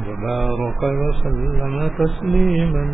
وبارك وسلم تسليما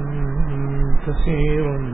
كثيرا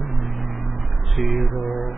كثيرا.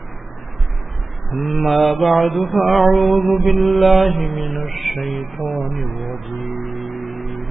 أما بعد، فأعوذ بالله من الشيطان الرجيم.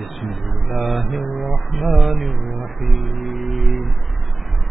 بسم الله الرحمن الرحيم.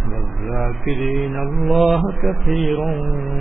والذاكرين الله كثيرا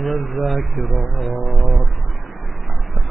والذاكرات.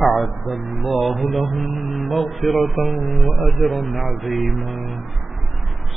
أعد الله لهم مغفرة وأجرا عظيما.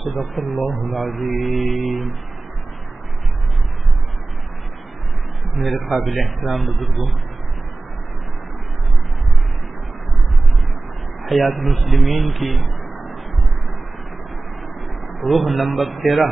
صدق الله العظيم. میرے قابل احترام بزرگوں، حیات مسلمین کی روح نمبر تیرہ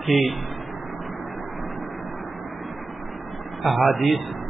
کی احادیث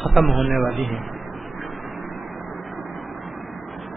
ختم ہونے والی ہیں۔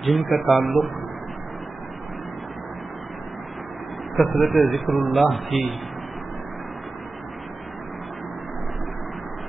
جن کا تعلق کثرت ذکر اللہ کی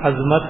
عظمت،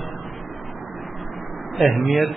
اہمیت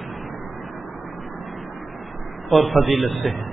اور فضیلت سے ہے۔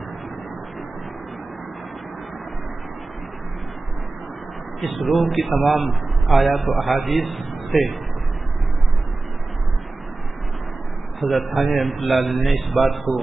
اس روح کی تمام آیات و احادیث سے حضرت خانی رحمۃ اللہ علیہ نے اس بات کو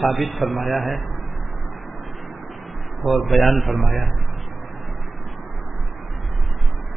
ثابت فرمایا ہے اور بیان فرمایا ہے۔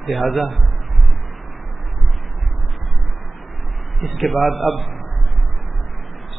لہذا اس کے بعد اب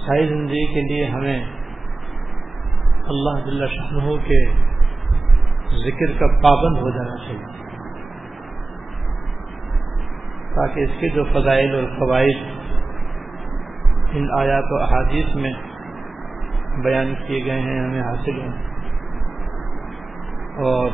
سائی زندگی کے لیے ہمیں اللہ جل شاہ کے ذکر کا پابند ہو جانا چاہیے۔ تاکہ اس کے جو فضائل اور فوائد ان آیات و احادیث میں بیان کیے گئے ہیں، ہمیں حاصل ہوں اور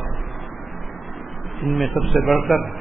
ان میں سب سے بڑھ کر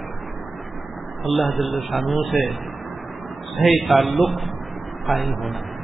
اللہ جل شانوں سے صحیح تعلق قائم ہونا۔ ہے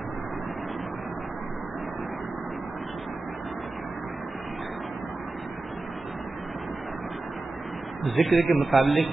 ذکر کے متعلق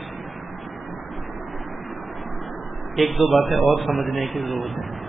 ایک دو باتیں اور سمجھنے کی ضرورت ہے۔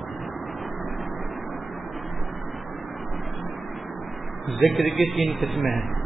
ذکر کی تین قسمیں ہیں۔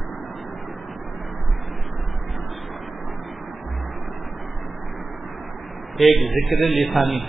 ایک ذکر لسانی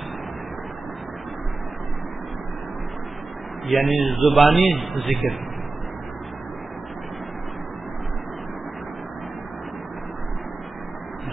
یعنی زبانی ذکر۔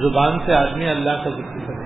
زبان سے آدمی اللہ کا ذکر کرے۔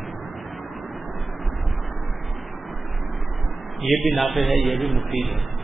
یہ بھی نافع ہے، یہ بھی مفید ہے۔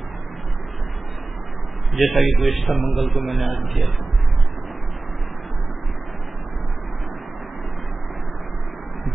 جیسا کہ گزشتہ منگل کو میں نے آج کیا تھا۔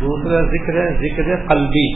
دوسرا ذکر ہے، ذکر قلبی۔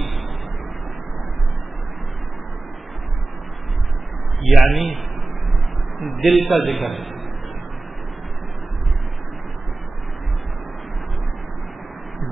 یعنی دل کا ذکر۔ ہے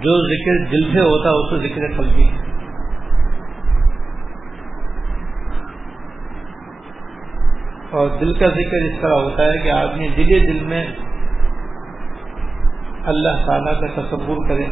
جو ذکر دل سے ہوتا ہے، اس کو ذکر قلبی۔ اور دل کا ذکر اس طرح ہوتا ہے کہ آدمی دل دل میں اللہ تعالی کا تصور کرے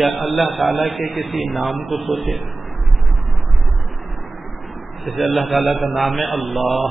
یا اللہ تعالیٰ کے کسی نام کو سوچے۔ جیسے اللہ تعالیٰ کا نام ہے اللہ۔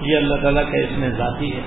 یہ اللہ تعالیٰ کا اس میں ذاتی ہے۔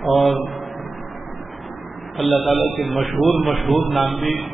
اور اللہ تعالیٰ کے مشہور مشہور نام بھی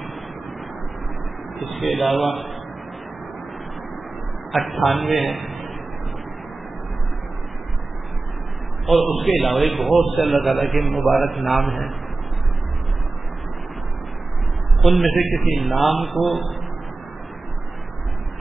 اس کے علاوہ اٹھانوے ہیں۔ اور اس کے علاوہ بہت سے اللہ تعالیٰ کے مبارک نام ہیں۔ ان میں سے کسی نام کو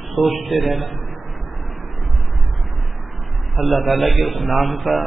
سوچتے رہنا۔ اللہ تعالیٰ کے اس نام کا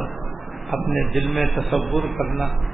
اپنے دل میں تصور کرنا۔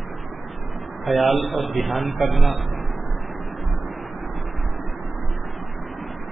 خیال اور دھیان کرنا۔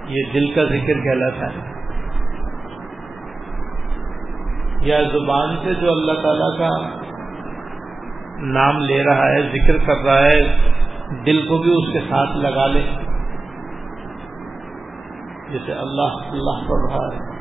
یہ دل کا ذکر کہلاتا ہے۔ یا زبان سے جو اللہ تعالیٰ کا نام لے رہا ہے، ذکر کر رہا ہے، دل کو بھی اس کے ساتھ لگا لے۔ جیسے اللہ اللہ پڑھ رہا ہے۔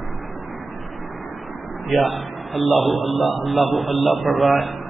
یا اللہ اللہ اللہ اللہ پڑھ رہا ہے۔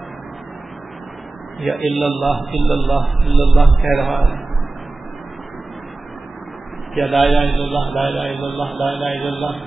یا اللہ اللہ اللہ کہہ رہا ہے یا لا الہ الا اللہ، لا الہ الا اللہ، لا الہ الا اللہ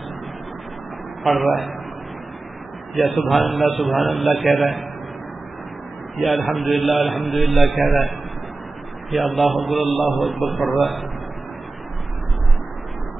پڑھ رہا ہے یا سبحان اللہ سبحان اللہ کہہ رہا ہے یا الحمد للہ الحمد للہ کہہ رہا ہے یا اللہ اکبر اللہ اکبر پڑھ رہا ہے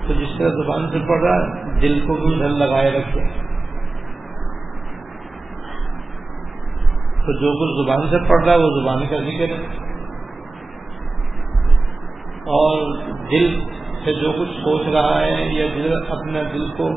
تو جس طرح زبان سے پڑھ رہا ہے دل کو بھی ادھر لگائے رکھے تو جو کچھ زبان سے پڑھ رہا ہے وہ زبان کا ذکر ہے۔ اور دل سے جو کچھ سوچ رہا ہے، یا دل اپنے دل کو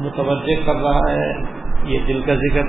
متوجہ کر رہا ہے، یہ دل کا ذکر۔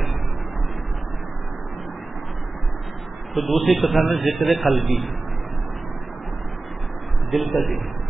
تو دوسری قسم ہے ذکر قلبی۔ دل کا ذکر۔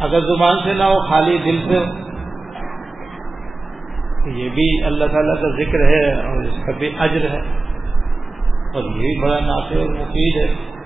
اگر زبان سے نہ ہو، خالی دل سے یہ بھی اللہ تعالیٰ کا ذکر ہے اور اس کا بھی اجر ہے۔ اور یہ بھی بڑا نافع اور مفید ہے۔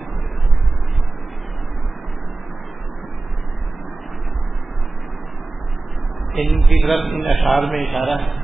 ان کی طرف ان اشعار میں اشارہ ہے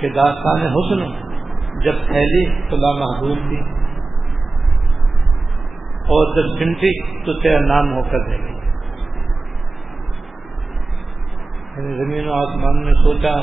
کہ داستان حسن جب پھیلی تو لامحدود تھی اور جب چنٹی تو تیرا نام ہو کر رہ گئی یعنی زمین و آسمان نے سوچا،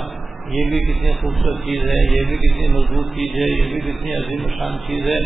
یہ بھی کتنی خوبصورت چیز ہے، یہ بھی کتنی مضبوط چیز ہے، یہ بھی کتنی عظیم شان چیز ہے۔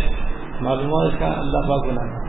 معلوم اس کا اللہ پاک بنانا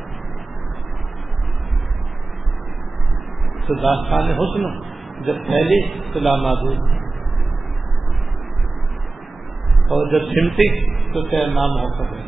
تو داستان حسن، جب پھیلی تو لامحدود اور جب سمٹی تو تیرا نام ہو سکے؟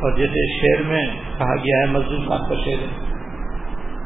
اور جیسے شعر میں کہا گیا ہے مزدور صاحب کا شعر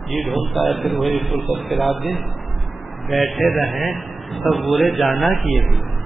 یہ جی ڈھونڈتا ہے، پھر وہی فرصت کے رات دن بیٹھے رہیں سب برے جانا کیے ہوئے۔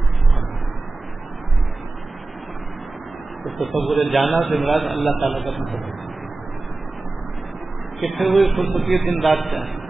تو تصور جانا سے مراد اللہ تعالیٰ کا تصور کہ پھر وہ فرصتی دن رات چاہے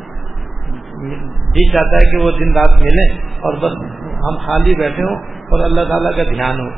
جی چاہتا ہے کہ وہ دن رات ملے اور بس ہم خالی بیٹھے ہوں اور اللہ تعالیٰ کا دھیان ہو۔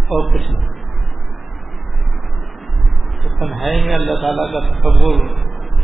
اور کچھ نہیں۔ تنہائی میں اللہ تعالیٰ کا تصور،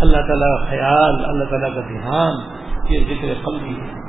اللہ تعالیٰ کا خیال، اللہ تعالیٰ کا دھیان، یہ ذکر قلبی ہے۔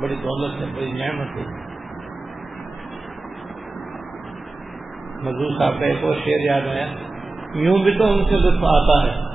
بڑی دولت ہے، بڑی نعمت ہے۔ مزدور صاحب کا ایک اور شعر یاد آیا۔ یوں بھی تو ان سے لطف آتا ہے۔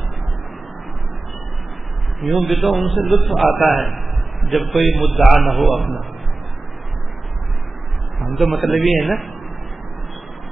یوں بھی تو ان سے لطف آتا ہے، جب کوئی مدعا نہ ہو اپنا۔ ہم تو مطلب ہی ہے نا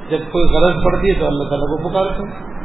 جب کوئی غرض پڑتی ہے تو اللہ تعالیٰ کو پکارتے ہیں۔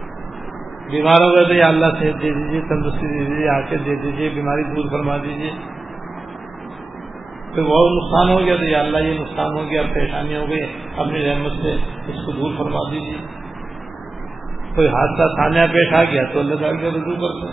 بیمار ہو گئے تو یا اللہ سے دے دیجیے تندرستی دے دیجیے آ کے دے دیجیے بیماری دور فرما دیجیے پھر بہت نقصان ہو گیا تو یا اللہ یہ نقصان ہو گیا، پریشانی ہو گئی، اپنی رحمت سے اس کو دور فرما دیجیے کوئی حادثہ تھانہ پیش آ گیا تو اللہ تعالیٰ کے رجوع کرتے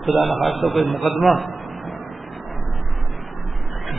خدا نخواستہ کوئی مقدمہ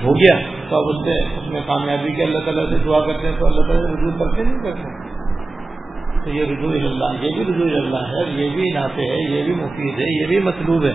ہو گیا۔ تو اب اس سے اس میں کامیابی کے اللہ تعالیٰ سے دعا کرتے ہیں تو اللہ تعالیٰ سے رجوع کرتے نہیں کرتے۔ تو یہ رجوع اللہ، یہ بھی رجوع اللہ ہے، یہ بھی نافع ہے، یہ بھی مفید ہے، یہ بھی مطلوب ہے۔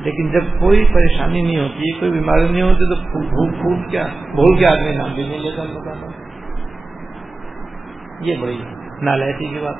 لیکن جب کوئی پریشانی نہیں ہوتی، کوئی بیماری نہیں ہوتی تو بھوک پھوٹ کیا بھول کے آدمی نام بھی نہیں لیتا۔ بتانا یہ بڑی نالائکی کی بات۔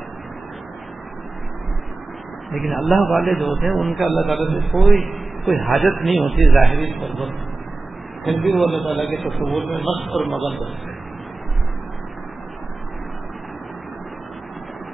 لیکن اللہ والے جو ہوتے ہیں، ان کا اللہ تعالیٰ سے کوئی کوئی حاجت نہیں ہوتی ظاہری طور پر پھر بھی وہ اللہ تعالیٰ کے تصور میں مست اور مگن کرتے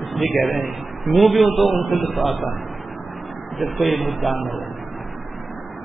اس لیے کہہ رہے ہیں، یوں بھی ہو تو ان سے لطف آتا ہے۔ جب کوئی مدعا ہو،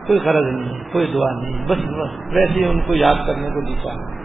کوئی غرض نہیں کوئی دعا نہیں بس بس، ویسے ان کو یاد کرنے کو دیتا ہے۔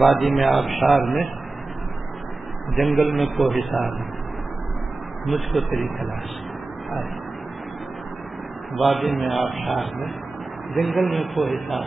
وادی میں آبشار میں جنگل میں کو حساب مجھ کو تیری تلاش۔ وادی میں آبشار میں جنگل میں کو حساب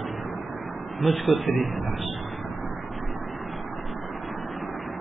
مجھ کو تیری تلاش۔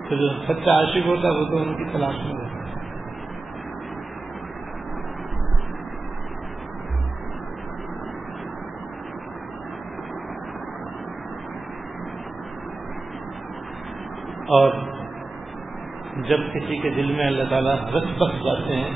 تو جو سچا عاشق ہوتا وہ تو ان کی تلاش میں رہتا اور جب کسی کے دل میں اللہ تعالیٰ رس بس جاتے ہیں،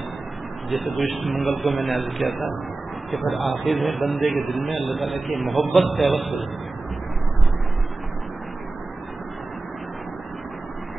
جیسے گوشت منگل کو میں نے عرض کیا تھا کہ پھر آخر میں بندے کے دل میں اللہ تعالیٰ کی محبت پیوست ہو جاتی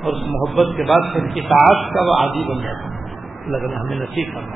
اور اس محبت کے بعد پھر اطاعت کا وہ عادی بن جاتا ہے۔ اللہ تعالیٰ ہمیں نصیب کرنا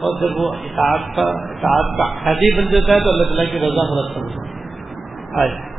اور جب وہ اطاعت کا اطاعت کا عادی بن جاتا ہے تو اللہ تعالیٰ کی رضا مرتب ہو آئے۔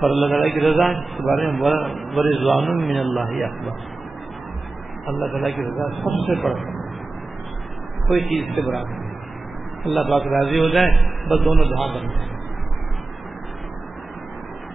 اور اللہ تعالیٰ کی رضا کے بارے میں برضوان من اللہ اکبر۔ اللہ تعالیٰ کی رضا سب سے بڑھ کوئی چیز سے برابر نہیں۔ اللہ پاک راضی ہو جائے، بس دونوں جہاں بن جائیں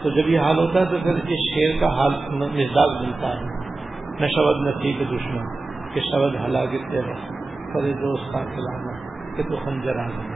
تو جب یہ حال ہوتا ہے تو پھر اس شیر کا حال مزاج ملتا ہے۔ نہ شبد نصیب دشمن، کہ شبد ہلاک تیرا پر دوست کا کھلانا کہ تو خنجر آ گیا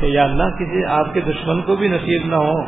کہ یا اللہ کسی آپ کے دشمن کو بھی نصیب نہ ہو۔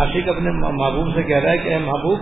عاشق اپنے محبوب سے کہہ رہا ہے کہ اے محبوب،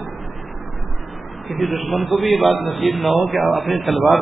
کسی دشمن کو بھی یہ بات نصیب نہ ہو کہ آپ اپنی تلوار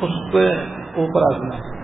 اس پہ اوپر آزما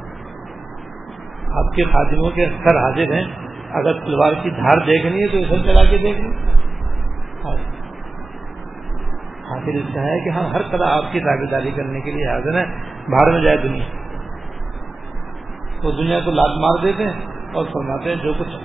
آپ کے خادموں کے سر حاضر ہیں۔ اگر تلوار کی دھار دیکھنی ہے تو اسے چلا کے دیکھ لیں۔ ہاں۔ حاصل اس کا ہے کہ ہم ہر طرح آپ کی تابے داری کرنے کے لیے حاضر ہیں۔ باہر میں جائے دنیا۔ وہ دنیا کو لات مار دیتے ہیں اور فرماتے ہیں جو کچھ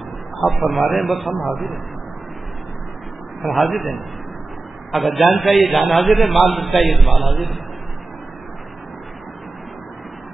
آپ فرما رہے ہیں، بس ہم حاضر ہیں۔ ہم حاضر ہیں۔ اگر جان چاہیے جان حاضر ہے، مال چاہیے تو مال حاضر ہے۔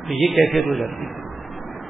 تو یہ کیفیت ہو جاتی ہے۔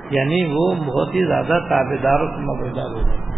یعنی وہ بہت ہی زیادہ تابے دار اور مبردار ہو جاتا ہے۔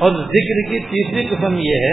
اور ذکر کی تیسری قسم یہ ہے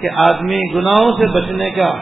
کہ آدمی گناہوں سے بچنے کا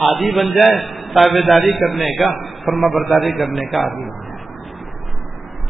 عادی بن جائے تابے داری کرنے کا، فرما برداری کرنے کا عادی بن جائے۔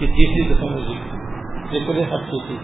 یہ تیسری قسم ذکر جی، حقیقی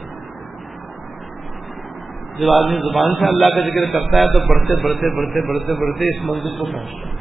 جب آدمی زبان سے اللہ کا ذکر کرتا ہے تو بڑھتے بڑھتے بڑھتے بڑھتے بڑھتے اس منزل کو پہنچتا ہے۔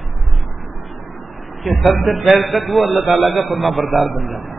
کہ سب سے پیر تک وہ اللہ تعالیٰ کا فرما بردار بن جاتا ہے۔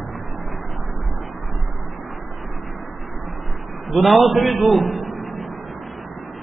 گناہوں سے بھی دور۔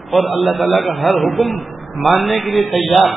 اور اللہ تعالیٰ کا ہر حکم ماننے کے لیے تیار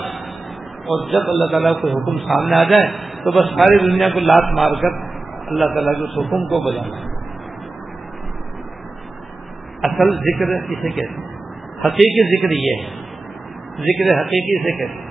اور جب اللہ تعالیٰ کوئی حکم سامنے آ جائے، تو بس ساری دنیا کو لات مار کر اللہ تعالیٰ کے اس حکم کو بجانا اصل ذکر اسے کہتے ہیں؟ حقیقی ذکر یہ ہے۔ ذکر حقیقی سے کہتے ہیں۔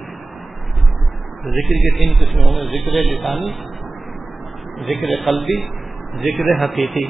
ذکر کی تین قسمیں ہوں گے ذکر لسانی، ذکر قلبی، ذکر حقیقی۔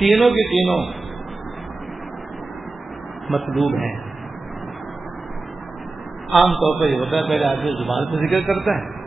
تینوں کے تینوں مطلوب ہیں۔ عام طور پر یہ ہوتا ہے، پہلے آدمی زبان سے ذکر کرتا ہے،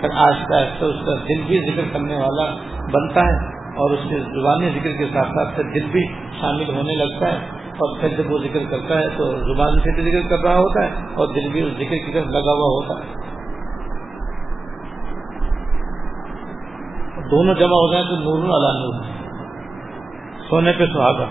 پھر آہستہ آہستہ اس کا دل بھی ذکر کرنے والا بنتا ہے اور اس کے زبانی ذکر کے ساتھ ساتھ پھر دل بھی شامل ہونے لگتا ہے اور پھر جب وہ ذکر کرتا ہے تو زبان سے بھی ذکر کر رہا ہوتا ہے اور دل بھی اس ذکر کی طرف لگا ہوا ہوتا ہے۔ دونوں جمع ہو جائیں تو نور اللہ نور۔ سونے پہ سہاگا۔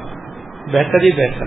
بہتر ہی بہتر۔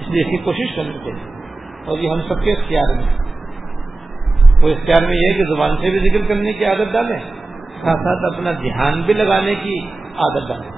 اس لیے اس کی کوشش کرنی چاہیے۔ اور یہ ہم سب کے اختیار میں وہ اختیار میں یہ ہے کہ زبان سے بھی ذکر کرنے کی عادت ڈالیں۔ ساتھ ساتھ اپنا دھیان بھی لگانے کی عادت ڈالیں۔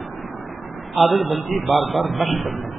عادت بنتی بار بار مشق کرنا۔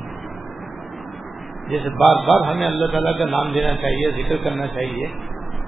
جیسے بار بار ہمیں اللہ تعالیٰ کا نام دینا چاہیے، ذکر کرنا چاہیے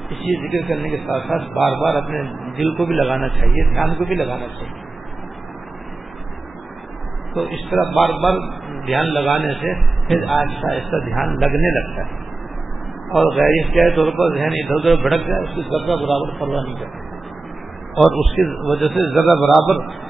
اسی ذکر کرنے کے ساتھ ساتھ بار بار اپنے دل کو بھی لگانا چاہیے، دھیان کو بھی لگانا چاہیے۔ تو اس طرح بار بار دھیان لگانے سے پھر آہستہ آہستہ دھیان لگنے لگتا ہے۔ اور غیر اختیاری طور پر ذہن ادھر ادھر بھڑک جائے، اس کی ذرہ برابر پرواہ نہیں کرتا۔ اور اس کی وجہ سے ذرا برابر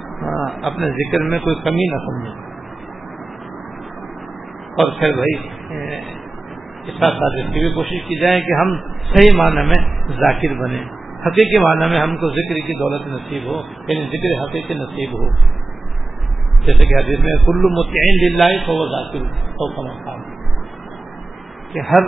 اپنے ذکر میں کوئی کمی نہ سمجھے۔ اور پھر بھائی اس ساتھ ساتھ اس کی بھی کوشش کی جائے کہ ہم صحیح معنی میں ذاکر بنے حقیقی معنی میں ہم کو ذکر کی دولت نصیب ہو یعنی ذکر حقیقی نصیب ہو۔ جیسے کہ حدیث میں کلو متعین وہ ذاکر کہ ہر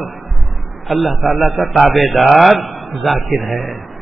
اللہ تعالیٰ کا تابے دار ذاکر ہے۔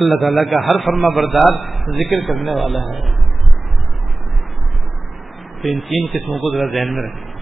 اللہ تعالیٰ کا ہر فرما بردار ذکر کرنے والا ہے۔ تو ان تین قسموں کو ذرا ذہن میں رکھیں۔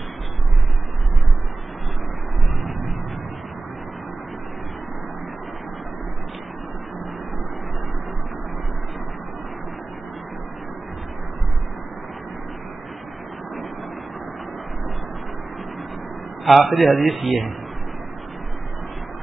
آخری حدیث یہ ہے۔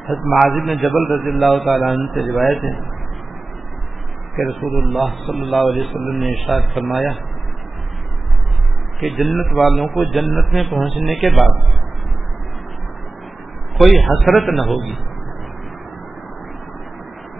حضرت معذب نے جبل رضی اللہ تعالیٰ عنہ سے روایت ہے کہ رسول اللہ صلی اللہ علیہ وسلم نے ارشاد فرمایا کہ جنت والوں کو جنت میں پہنچنے کے بعد کوئی حسرت نہ ہوگی۔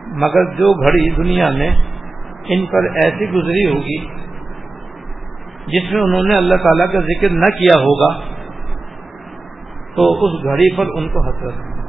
مگر جو گھڑی دنیا میں ان پر ایسی گزری ہوگی جس میں انہوں نے اللہ تعالیٰ کا ذکر نہ کیا ہوگا تو اس گھڑی پر ان کو حسرت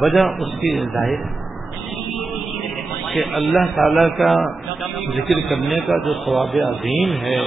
وجہ اس کی ظاہر کہ اللہ تعالی کا ذکر کرنے کا جو ثواب عظیم ہے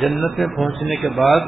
جنت میں پہنچنے کے بعد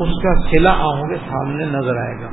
اس کا قلعہ آہوں کے سامنے نظر آئے گا۔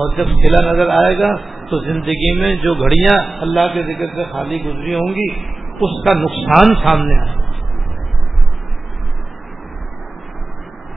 اور جب قلعہ نظر آئے گا تو زندگی میں جو گھڑیاں اللہ کے ذکر سے خالی گزری ہوں گی، اس کا نقصان سامنے آئے گا۔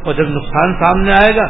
اور جب نقصان سامنے آئے گا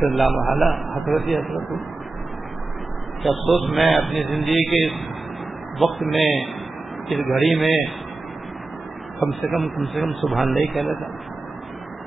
تو اللہ محلہ حسرت ہی حسرت ہو افسوس، میں اپنی زندگی کے اس وقت میں، اس گھڑی میں کم سے کم کم سے کم سبحان اللہ کہہ لیتا۔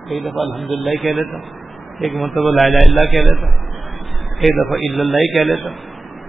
کئی دفعہ الحمد للہ کہہ لیتا۔ ایک مرتبہ لا الہ اللہ کہہ لیتا۔ ایک دفعہ اللہ کہہ لیتا۔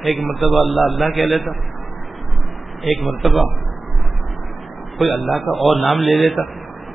ایک مرتبہ اللہ اللہ کہہ لیتا، ایک مرتبہ کوئی اللہ کا اور نام لے لیتا،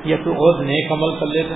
یا کوئی اور نیک عمل کر لیتا۔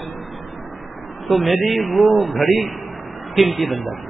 تو میری وہ گھڑی قیمتی بن جاتی۔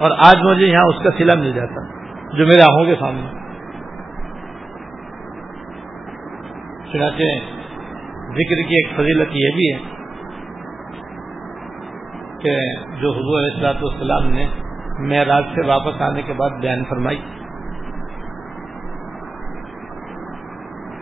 اور آج مجھے یہاں اس کا سلا مل جاتا، جو میرے آنکھوں کے سامنے۔ چنانچہ ذکر کی ایک فضیلت یہ بھی ہے کہ جو حضور علیہ السلاط والسلام نے معراج سے واپس آنے کے بعد بیان فرمائی۔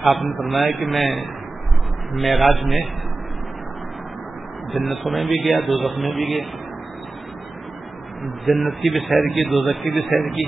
آپ نے فرمایا کہ میں معراج میں جنتوں میں بھی گیا دو میں بھی گیا۔ جنت کی بھی سیر کی دو کی بھی سیر کی۔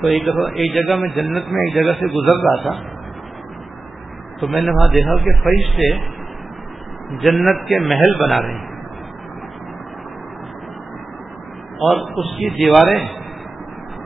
تو ایک دفعہ ایک جگہ میں جنت میں ایک جگہ سے گزر رہا تھا۔ تو میں نے وہاں دیکھا کہ فرشتے جنت کے محل بنا رہے ہیں۔ اور اس کی دیواریں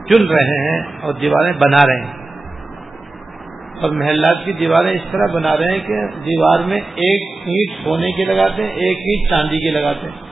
چن رہے ہیں اور دیواریں بنا رہے ہیں۔ اور محلات کی دیواریں اس طرح بنا رہے ہیں کہ دیوار میں ایک اینٹ سونے کی لگاتے ہیں، ایک اینٹ چاندی کی لگاتے ہیں۔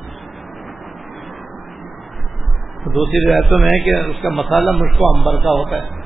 دوسری روایتوں میں ہے کہ اس کا مسالہ مجھ کو امبر کا ہوتا ہے۔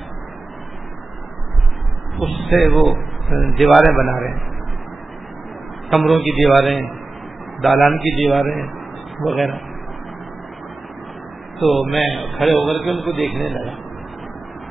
اس سے وہ دیواریں بنا رہے ہیں۔ کمروں کی دیواریں، دالان کی دیواریں وغیرہ۔ تو میں کھڑے ہو کر کے ان کو دیکھنے لگا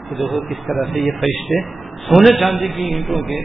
کہ دیکھو کس طرح سے یہ فرشتے سونے چاندی کی اینٹوں کے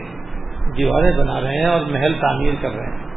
دیواریں بنا رہے ہیں اور محل تعمیر کر رہے ہیں۔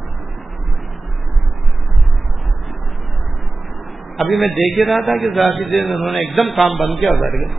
ابھی میں دیکھ ہی رہا تھا کہ ذاتی دیر انہوں نے ایک دم کام بند کیا بیٹھ گئے۔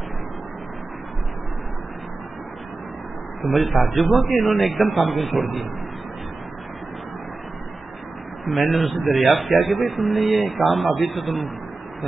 تو مجھے تعجب ہوا کہ انہوں نے ایک دم کام کیوں چھوڑ دیا۔ میں نے ان سے دریافت کیا کہ بھائی تم نے یہ کام ابھی تو تم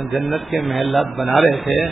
جنت کے محلات بنا رہے تھے۔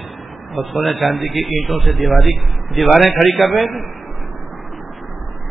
اور سونے چاندی کی اینٹوں سے دیواری دیواریں کھڑی کر رہے تھے۔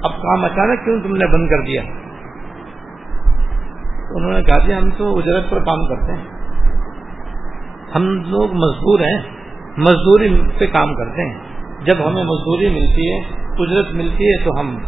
اب کام اچانک کیوں تم نے بند کر دیا؟ انہوں نے کہا کہ ہم تو اجرت پر کام کرتے ہیں۔ ہم لوگ مزدور ہیں، مزدوری پہ کام کرتے ہیں۔ جب ہمیں مزدوری ملتی ہے، اجرت ملتی ہے تو ہم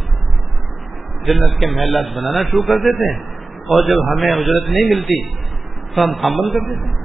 جنت کے محلات بنانا شروع کر دیتے ہیں۔ اور جب ہمیں اجرت نہیں ملتی تو ہم کام بند کر دیتے ہیں۔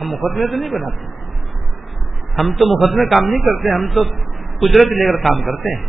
ہم مفت میں تو نہیں بناتے۔ ہم تو مفت میں کام نہیں کرتے، ہم تو اجرت لے کر کام کرتے ہیں۔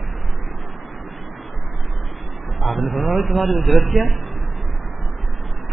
آپ نے سنا تمہاری اجرت کیا؟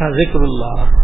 ہاں، ذکر اللہ۔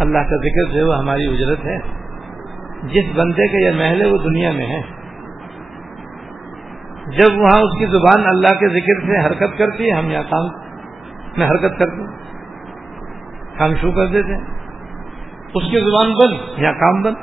اللہ کا ذکر جو ہے وہ ہماری اجرت ہے۔ جس بندے کا یہ محل ہے، وہ دنیا میں ہے۔ جب وہاں اس کی زبان اللہ کے ذکر سے حرکت کرتی ہے، ہم یہاں کام میں حرکت کرتے ہیں۔ ہم شو کر دیتے ہیں۔ اس کی زبان بند یہاں کام بند؟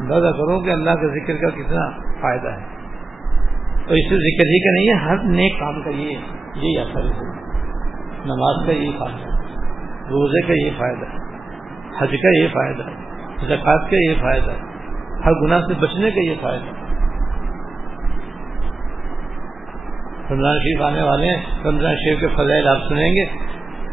اندازہ کرو کہ اللہ کے ذکر کا کتنا فائدہ ہے۔ تو اس سے ذکر ہی کا نہیں ہے، ہر نیک کام کا یہ، یہی اثر ہے۔ نماز کا یہ فائدہ ہے، روزے کا یہ فائدہ ہے، حج کا یہ فائدہ ہے زکات کا یہ فائدہ ہے، ہر گناہ سے بچنے کا یہ فائدہ ہے۔ رمضان شریف آنے والے ہیں رمضان شریف کے فضائل آپ سنیں گے۔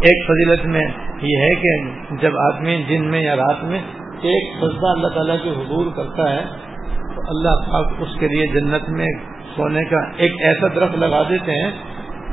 ایک فضیلت میں یہ ہے کہ جب آدمی دن میں یا رات میں ایک سجدہ اللہ تعالیٰ کے حضور کرتا ہے، تو اللہ پاک اس کے لیے جنت میں سونے کا ایک ایسا درخت لگا دیتے ہیں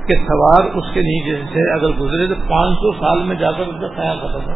کہ سوار اس کے نیچے سے اگر گزرے تو پانچ سو سال میں جا کر اس کا خیال کرتا تھا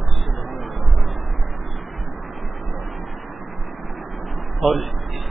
اور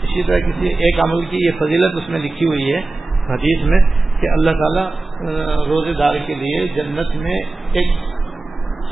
اسی طرح کسی ایک عمل کی یہ فضیلت اس میں لکھی ہوئی ہے۔ حدیث میں کہ اللہ تعالیٰ روزے دار کے لیے جنت میں ایک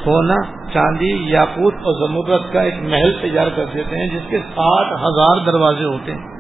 سونا، چاندی، یاقوت اور زمرت کا ایک محل تیار کر دیتے ہیں، جس کے ساٹھ ہزار دروازے ہوتے ہیں۔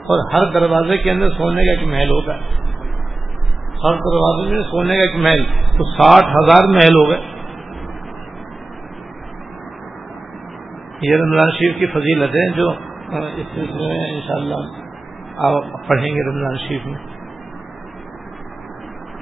اور ہر دروازے کے اندر سونے کا ایک محل ہوتا ہے۔ ہر دروازے میں سونے کا ایک محل، تو ساٹھ ہزار محل ہو گئے۔ یہ رمضان شریف کی فضیلت ہے جو اس سلسلے میں ان شاء اللہ آپ پڑھیں گے رمضان شریف میں۔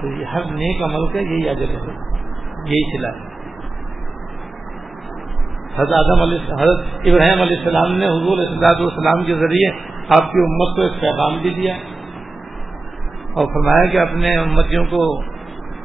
تو یہ ہر نیک عمل کا یہی اجر ہے۔ یہی سلا ہے۔ حضرت آدم علیہ حضرت ابراہیم علیہ السلام نے حضور اصلاح السلام کے ذریعے آپ کی امت کو ایک پیغام بھی دیا اور فرمایا کہ اپنے امتیوں کو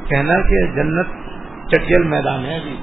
کہنا کہ جنت چٹیل میدان ہے ابھی۔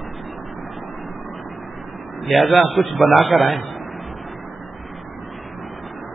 لہذا کچھ بنا کر آئے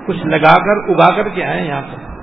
کچھ لگا کر، اگا کر کے آئے یہاں پر۔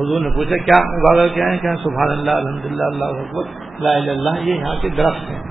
حضور نے پوچھا، کیا اگا کر کے آئے؟ کیا سبحان اللہ الحمد للہ اللہ حکمت لا اللہ، یہ یہاں کے درخت ہیں۔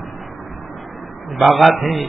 باغات ہیں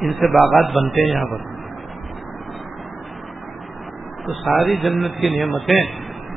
ان سے باغات بنتے ہیں یہاں پر۔ تو ساری جنت کی نعمتیں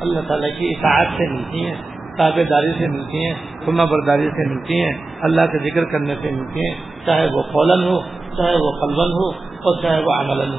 اللہ تعالیٰ کی اطاعت سے ملتی ہیں تابے داری سے ملتی ہیں سما برداری سے ملتی ہیں، اللہ کا ذکر کرنے سے ملتی ہیں، چاہے وہ قولن ہو، چاہے وہ قلبن ہو اور چاہے وہ عملن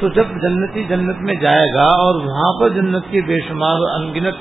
تو جب جنتی جنت میں جائے گا اور وہاں پر جنت کی بے شمار انگنت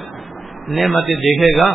نعمتیں دیکھے گا،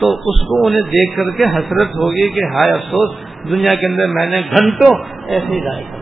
تو اس کو انہیں دیکھ کر کے حسرت ہوگی کہ ہائے افسوس، دنیا کے اندر میں نے گھنٹوں ایسے ہی ضائع کر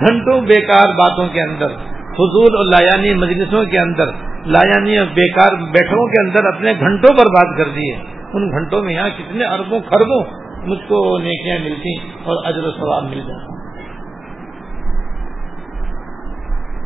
گھنٹوں بیکار باتوں کے اندر، فضول اور لایانی مجلسوں کے اندر لایانی اور بیکار بیٹھوں کے اندر اپنے گھنٹوں پر بات کر دیے۔ ان گھنٹوں میں یہاں کتنے اربوں خربوں مجھ کو نیکیاں ملتی اور اجر و ثواب مل جاتا۔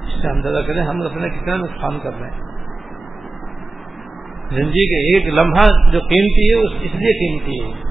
اس سے اندازہ کریں، ہم اپنے کتنا نقصان کر رہے ہیں۔ زندگی کے ایک لمحہ جو قیمتی ہے اس لیے قیمتی ہے۔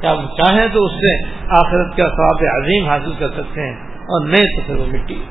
کیا ہم چاہیں تو اس سے آخرت کا ثواب عظیم حاصل کر سکتے ہیں اور نہیں تو پھر وہ مٹی۔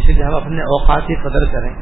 اس لیے ہم اپنے اوقات کی قدر کریں،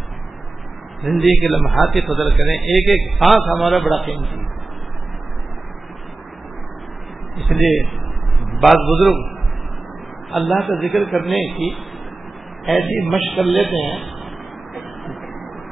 زندگی کے لمحات کی قدر کریں، ایک ایک سانس ہمارا بڑا قیمتی اس لیے بعض بزرگ اللہ کا ذکر کرنے کی ایسی مشق کر لیتے ہیں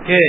کہ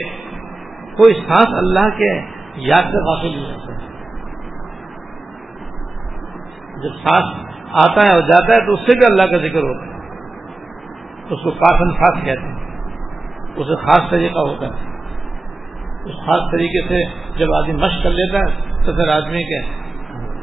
کوئی سانس اللہ کے یاد سے غافل نہیں ہوتا۔ جب سانس آتا ہے اور جاتا ہے تو اس سے بھی اللہ کا ذکر ہوتا ہے۔ اس کو کافن خاص کہتے ہیں۔ اسے خاص طریقہ ہوتا ہے۔ اس خاص طریقے سے جب آدمی مشق کر لیتا ہے، تو پھر آدمی کے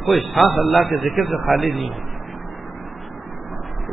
کوئی سانس اللہ کے ذکر سے خالی نہیں ہو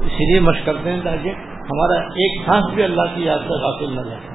اسی لیے مشق کرتے ہیں تاکہ ہمارا ایک سانس بھی اللہ کی یاد سے غافل نہ جائے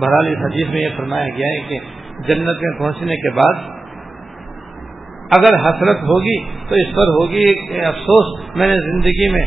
بہرحال اس حدیث میں یہ فرمایا گیا ہے کہ جنت میں پہنچنے کے بعد اگر حسرت ہوگی تو اس پر ہوگی افسوس میں نے زندگی میں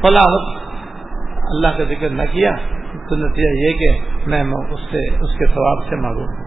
فلا وقت اللہ کا ذکر نہ کیا تو نتیجہ یہ کہ میں اس سے اس کے ثواب سے معلوم ہوں۔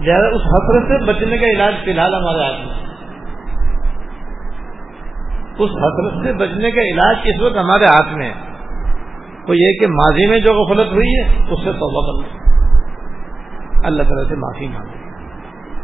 لہٰذا اس حسرت سے بچنے کا علاج فی الحال ہمارے ہاتھ میں اس حسرت سے بچنے کا علاج اس وقت ہمارے ہاتھ میں ہے؟ وہ یہ کہ ماضی میں جو غفلت ہوئی ہے، اس سے توبہ کر لو۔ اللہ تعالیٰ سے معافی مانگے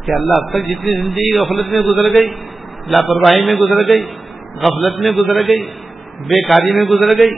کہ اللہ اب تک جتنی زندگی غفلت میں گزر گئی، لاپرواہی میں گزر گئی، غفلت میں گزر گئی، بیکاری میں گزر گئی،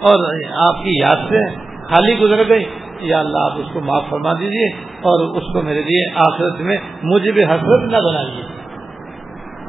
اور آپ کی یاد سے خالی گزر گئی، یا اللہ آپ اس کو معاف فرما دیجیے اور اس کو میرے لیے آخرت میں مجھے بھی حسرت نہ بنائیے۔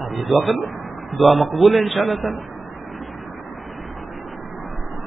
آپ یہ دعا کر لو۔ دعا مقبول ہے ان شاء اللہ تعالی۔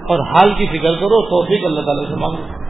اور حال کی فکر کرو، توفیق اللہ تعالیٰ سے مانگو۔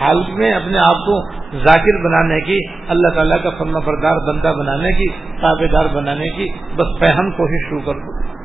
حال میں اپنے آپ کو ذاکر بنانے کی، اللہ تعالیٰ کا فرما بردار بندہ بنانے کی تابے دار بنانے کی بس فہم کوشش شروع کر دو۔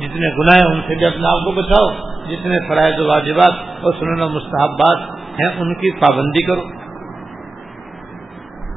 جتنے گناہ ہیں ان سے بھی اپنے آپ کو بچاؤ۔ جتنے فرائض و واجبات اور سنن و مستحبات ہیں ان کی پابندی کرو۔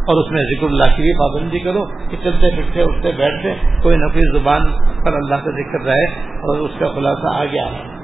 اور اس میں ذکر اللہ کی بھی پابندی کرو کہ چلتے پھرتے، اٹھتے، بیٹھتے، کوئی نہ کوئی زبان پر اللہ کا ذکر رہے اور اس کا خلاصہ آ گیا ہے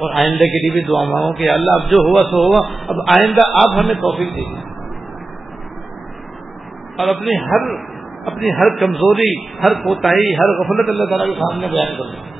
اور آئندہ کے لیے بھی دعا مانگو کہ اللہ، اب جو ہوا سو ہوا، اب آئندہ آپ ہمیں توفیق دیجیے۔ اور اپنی ہر اپنی ہر کمزوری، ہر کوتاہی، ہر غفلت اللہ تعالیٰ کے سامنے بیان کر دیں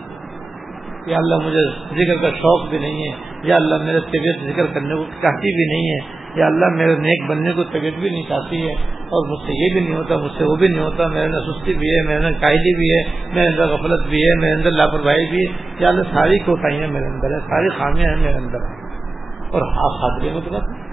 یا اللہ، مجھے ذکر کا شوق بھی نہیں ہے۔ یا اللہ، میرے طبیعت ذکر کرنے کو چاہتی بھی نہیں ہے۔ یا اللہ میرے نیک بننے کو طبیعت بھی نہیں چاہتی ہے اور مجھ سے یہ بھی نہیں ہوتا، مجھ سے وہ بھی نہیں ہوتا، میرے اندر سستی بھی ہے، میرے اندر کائلی بھی ہے، میرے اندر غفلت بھی ہے، میرے اندر لاپرواہی بھی ہے۔ یا اللہ ساری کوتاہیاں میرے اندر ہے ساری خامیاں ہیں میرے اندر۔ اور آپ خاطرے مطلب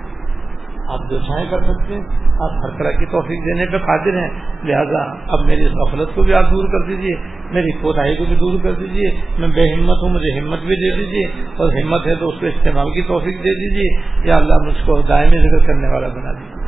آپ جو چاہیں کر سکتے ہیں۔ آپ ہر طرح کی توفیق دینے پہ قادر ہیں۔ لہذا اب میری اس غفلت کو بھی آپ دور کر دیجیے میری کوتاہی کو بھی دور کر دیجیے میں بے ہمت ہوں، مجھے ہمت بھی دے دیجیے اور ہمت ہے تو اس کو استعمال کی توفیق دے دیجیے یا اللہ مجھ کو دائمی ذکر کرنے والا بنا دیجیے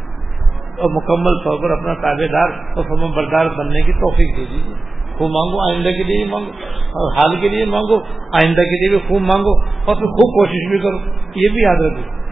اور مکمل طور پر اپنا تابے دار اور فرم بردار بننے کی توفیق دے دیجیے خوب مانگو، آئندہ کے لیے مانگو۔ اور حال کے لیے مانگو، آئندہ کے لیے بھی خوب مانگو۔ اور پھر خوب کوشش بھی کرو۔ یہ بھی یاد رکھو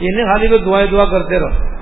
یہ نہیں خالی کو دعائیں دعا کرتے رہو۔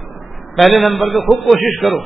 پہلے نمبر پہ خوب کوشش کرو۔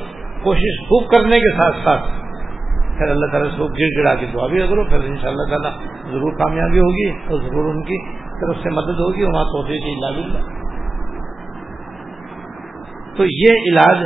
کوشش خوب کرنے کے ساتھ ساتھ۔ پھر اللہ تعالیٰ سے گر گڑا کے دعا بھی کرو۔ پھر ان شاء اللہ تعالیٰ ضرور کامیابی ہوگی اور ضرور ان کی طرف سے مدد ہوگی۔ وہاں توفیع کی علاج تو یہ علاج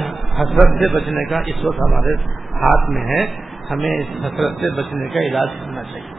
حسرت سے بچنے کا اس وقت ہمارے ہاتھ میں ہے۔ ہمیں اس حسرت سے بچنے کا علاج کرنا چاہیے۔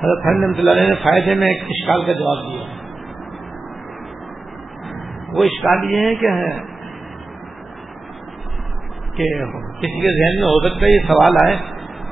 حضرت حمد اللہ نے فائدے میں ایک اشکال کا جواب دیا۔ وہ اشکال یہ ہے کہ کہ کسی کے ذہن میں ہو سکتا ہے یہ سوال آئے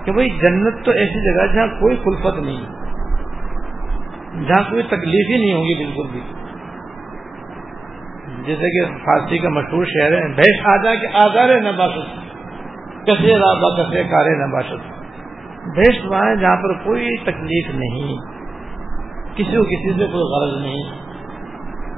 کہ بھائی جنت تو ایسی جگہ جہاں کوئی خلفت نہیں جہاں کوئی تکلیف ہی نہیں ہوگی بالکل بھی۔ جیسے کہ فارسی کا مشہور شہر ہے بھیش آ جا آزار ہے نباشت کسے رابع کسے کارے نباشت۔ بھیش وہاں جہاں پر کوئی تکلیف نہیں، کسی کو کسی سے کوئی غرض نہیں۔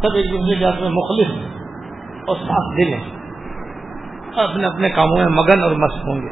سب ایک دوسرے کے ہاتھ میں مخلص اور صاف دل ہیں۔ اپنے اپنے کاموں میں مگن اور مست ہوں گے۔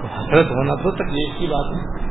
تو حضرت ہونا تو تکلیف کی بات ہے۔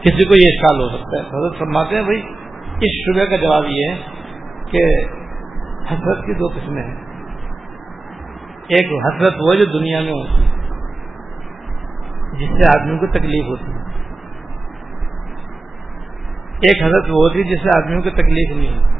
کسی کو یہ خیال ہو سکتا ہے۔ حضرت فرماتے ہیں بھائی، اس شبہ کا جواب یہ ہے کہ حسرت کی دو قسمیں ہیں۔ ایک حسرت وہ جو دنیا میں ہوتی ہے، جس سے آدمی کو تکلیف ہوتی ہے۔ ایک حضرت وہ ہوتی جس سے آدمیوں کو تکلیف نہیں ہوتی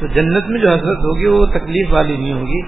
تو جنت میں جو حضرت ہوگی وہ تکلیف والی نہیں ہوگی،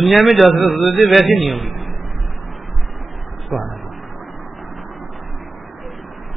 دنیا میں جو حضرت ہوتی ویسی نہیں ہوگی۔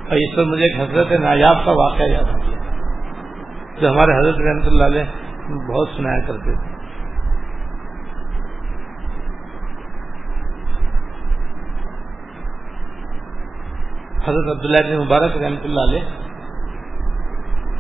اور اس پر مجھے ایک حضرت نایاب کا واقعہ یاد آ گیا۔ جو ہمارے حضرت رحمت اللہ علیہ بہت سنایا کرتے تھے۔ حضرت عبداللہ بن مبارک رحمۃ اللہ علیہ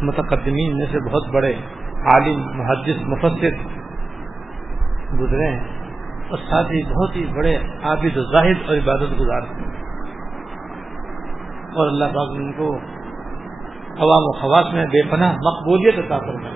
متقدمین میں سے بہت بڑے عالم، محدث، مفسر گزرے ہیں اور ساتھ ہی بہت ہی بڑے عابد و زاہد اور عبادت گزار ہیں۔ اور اللہ پاک ان کو عوام و خواص میں بے پناہ، مقبولیت عطا کرنا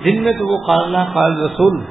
جن میں تو وہ قال قال رسول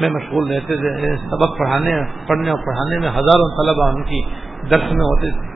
میں مشغول رہتے تھے، سبق پڑھانے، پڑھنے اور پڑھانے میں ہزاروں طلبا ان کی درس میں ہوتے تھے۔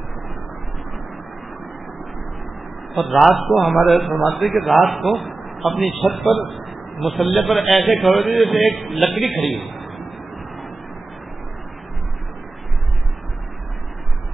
اور رات کو ہمارے فرماتے کہ رات کو اپنی چھت پر مسلح پر ایسے کھڑے تھے جیسے ایک لکڑی کھڑی ہو۔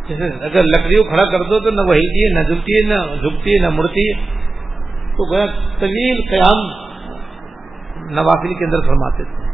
جیسے اگر لکڑی کو کھڑا کر دو تو نہ وہی ہے نہ جھکتی ہے نہ جھکتی ہے نہ مڑتی۔ ہے تو گویا طویل قیام نوافل کے اندر فرماتے تھے۔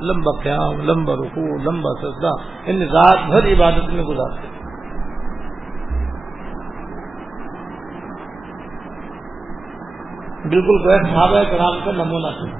لمبا قیام، لمبا رکوع، لمبا سجدہ، ان رات بھر عبادت میں گزارتے تھے بالکل غیر صحابہ کرام کا نمونہ تھا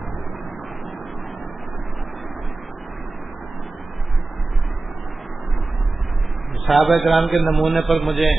صحابہ کرام کے نمونے پر مجھے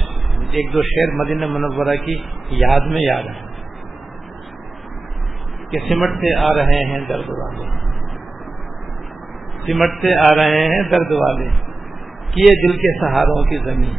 ایک دو شعر مدینہ منورہ کی یاد میں یاد ہے کہ سمٹتے آ رہے ہیں درد والے سمٹتے آ رہے ہیں درد والے۔ کیے دل کے سہاروں کی زمین۔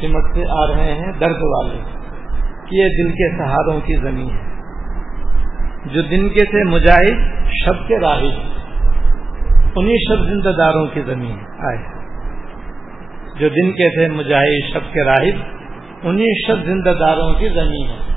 سمٹتے آ رہے ہیں درد والے۔ کیے دل کے سہاروں کی زمین۔ ہے جو دن کے تھے مجاہد شب کے راہی۔ انہیں شب زندہ داروں کی زمین۔ آئے۔ جو دن کے تھے مجاہد شب کے راہب انہیں شب زندہ داروں کی زمین۔ ہے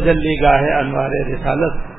تجلی گاہ انوار رسالت۔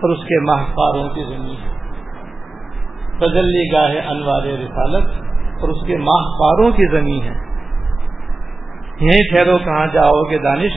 اور اس کے ماہپاروں کی زمین ہے۔ تجلی گاہ انوار رسالت اور اس کے ماہپاروں کی زمین ہے۔ یہیں ٹھہرو کہاں جاؤ گے دانش،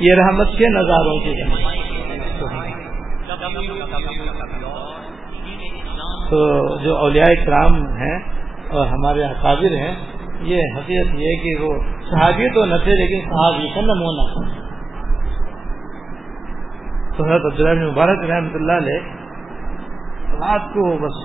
یہ رحمت کے نظاروں کی زمین تو جو اولیاء کرام ہیں اور ہمارے اکابر ہیں، یہ حقیقت یہ کہ وہ صحابی تو نہ تھے لیکن صحابی کا نمونہ۔ تو حضرت عبداللہ مبارک رحمۃ اللہ علیہ رات کو بس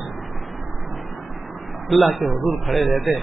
اللہ کے حضور کھڑے رہتے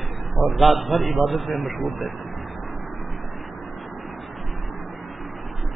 اور رات بھر عبادت میں مشغول رہتے۔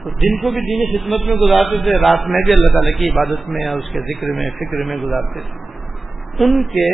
تو دن کو بھی دینی خدمت میں گزارتے تھے، رات میں بھی اللہ تعالیٰ کی عبادت میں اور اس کے ذکر میں، فکر میں گزارتے۔ تھے ان کے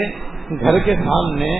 گھر کے سامنے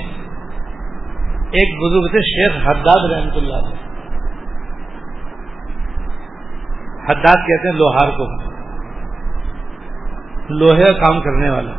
ایک بزرگ تھے، شیخ حداد رحمت اللہ حداد کہتے ہیں لوہار کو۔ لوہے کا کام کرنے والا۔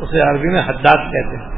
اسے عربی میں حداد کہتے ہیں۔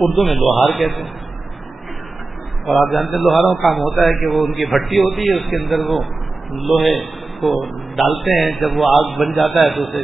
اردو میں لوہار کہتے ہیں۔ اور آپ جانتے ہیں لوہاروں کا کام ہوتا ہے کہ وہ ان کی بھٹی ہوتی ہے، اس کے اندر وہ لوہے کو ڈالتے ہیں۔ جب وہ آگ بن جاتا ہے تو اسے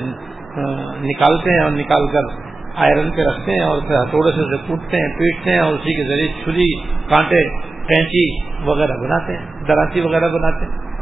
نکالتے ہیں اور نکال کر آئرن پہ رکھتے ہیں اور پھر ہتھوڑے سے اسے کوٹتے ہیں، پیٹتے ہیں اور اسی کے ذریعے چھری کانٹے کینچی وغیرہ بناتے ہیں، دراچی وغیرہ بناتے ہیں۔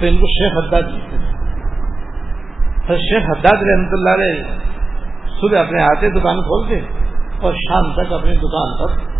تو ان کو شیخ حداد شیخ حداد رحمت اللہ علیہ صبح اپنے ہاتھے دکان کھولتے اور شام تک اپنی دکان پر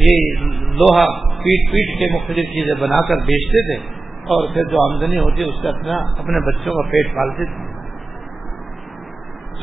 یہ لوہا پیٹ پیٹ کے مختلف چیزیں بنا کر بیچتے تھے اور پھر جو آمدنی ہوتی ہے اس سے اپنا اپنے بچوں کا پیٹ پالتے تھے۔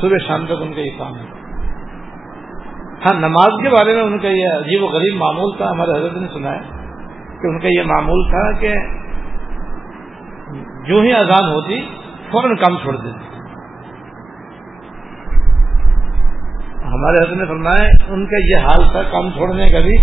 صبح شام تک ان کا یہ کام ہے ہاں نماز کے بارے میں ان کا یہ عجیب و غریب معمول تھا، ہمارے حضرت نے سنا ہے کہ ان کا یہ معمول تھا کہ جو ہی اذان ہوتی، فوراً کام چھوڑ دیتے۔ ہمارے حضرت نے فرمایا، ان کا یہ حال تھا کام چھوڑنے کا بھی،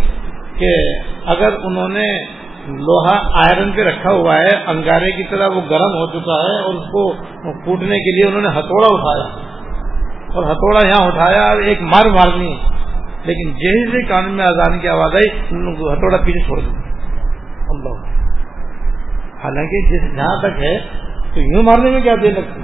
کہ اگر انہوں نے لوہا آئرن پہ رکھا ہوا ہے، انگارے کی طرح وہ گرم ہو چکا ہے اور اس کو کوٹنے کے لیے انہوں نے ہتھوڑا اٹھایا۔ اور ہتھوڑا یہاں اٹھایا اور ایک مار مارنی۔ لیکن جیسے کان میں آزان کی آواز آئی ہتھوڑا پیچھے چھوڑ دیا۔ اللہ۔ حالانکہ جس جہاں تک ہے، تو یوں مارنے میں کیا دیر لگتی؟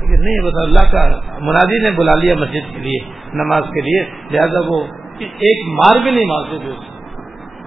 لیکن نہیں بتا اللہ کا منادی نے بلا لیا مسجد کے لیے، نماز کے لیے، لہٰذا وہ ایک مار بھی نہیں مارتے تھے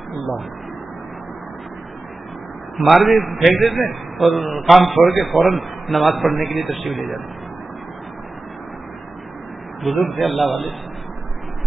اللہ۔ مار بھی پھینک دیتے اور کام چھوڑ کے فوراً نماز پڑھنے کے لیے تشریف لے جاتے۔ بزرگ تھے اللہ والے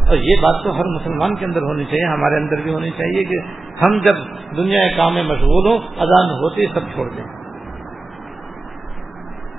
اور یہ بات تو ہر مسلمان کے اندر ہونی چاہیے، ہمارے اندر بھی ہونی چاہیے کہ ہم جب دنیا کے کام میں مشغول ہوں، اذان ہوتی سب چھوڑ دیں۔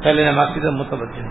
پہلے نماز کی طرف متوجہ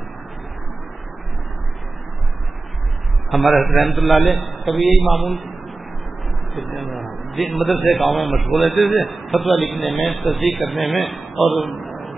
ہمارے رحمت اللہ علیہ کبھی یہی معمول جی، مدرسے گاؤں میں مشغول رہتے تھے فتوا لکھنے میں، تصدیق کرنے میں اور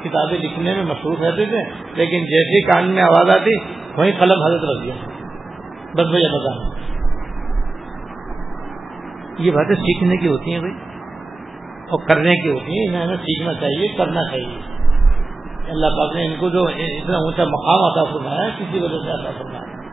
کتابیں لکھنے میں مصروف رہتے تھے، لیکن جیسی کان میں آواز آتی، وہیں قلم حضرت رکھ دیا بس بھیا بتا یہ باتیں سیکھنے کی ہوتی ہیں بھائی اور کرنے کی ہوتی ہیں، انہیں سیکھنا چاہیے، کرنا چاہیے۔ اللہ پاک نے ان کو جو اتنا اونچا مقام عطا فرمایا، کسی وجہ سے عطا فرمایا۔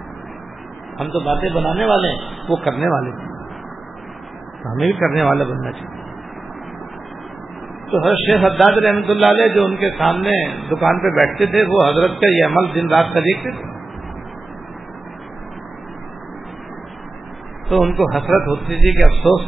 ہم تو باتیں بنانے والے ہیں، وہ کرنے والے ہیں۔ ہمیں بھی کرنے والا بننا چاہیے۔ تو حضرت شیخ حداد رحمۃ اللہ علیہ جو ان کے سامنے دکان پہ بیٹھتے تھے، وہ حضرت کا یہ عمل دن رات کا دیکھتے تھے۔ تو ان کو حسرت ہوتی تھی کہ افسوس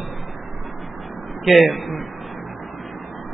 کہ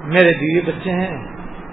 میرے بیوی بچے ہیں،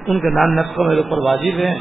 ان کے نان نقص میرے اوپر واجب ہے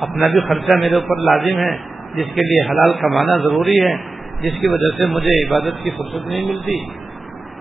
اپنا بھی خرچہ میرے اوپر لازم ہے، جس کے لیے حلال کمانا ضروری ہے، جس کی وجہ سے مجھے عبادت کی فرصت نہیں ملتی۔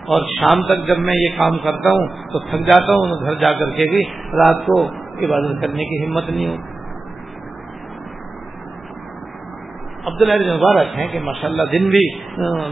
اور شام تک جب میں یہ کام کرتا ہوں تو تھک جاتا ہوں، گھر جا کر کے بھی رات کو عبادت کرنے کی ہمت نہیں ہوتی۔ عبداللہ مبارک ہیں کہ ماشاءاللہ دن بھی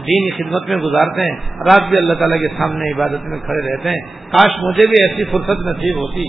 دین خدمت میں گزارتے ہیں، رات بھی اللہ تعالیٰ کے سامنے عبادت میں کھڑے رہتے ہیں۔ کاش مجھے بھی ایسی فرصت نصیب ہوتی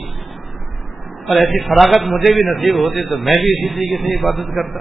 اور ایسی فراغت مجھے بھی نصیب ہوتی تو میں بھی اسی طریقے سے عبادت کرتا۔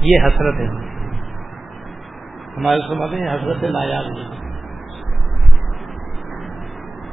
یہ حسرت ہے۔ ہمارے سماج میں حسرت نایاب نہیں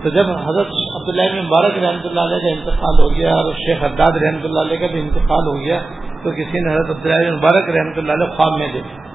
تو جب حضرت عبداللہ مبارک رحمۃ اللہ علیہ کا انتقال ہو گیا اور شیخ حداد رحمۃ اللہ علیہ کا بھی انتقال ہو گیا تو کسی نے حضرت عبداللہ مبارک رحمۃ اللہ علیہ خواب میں دیکھا۔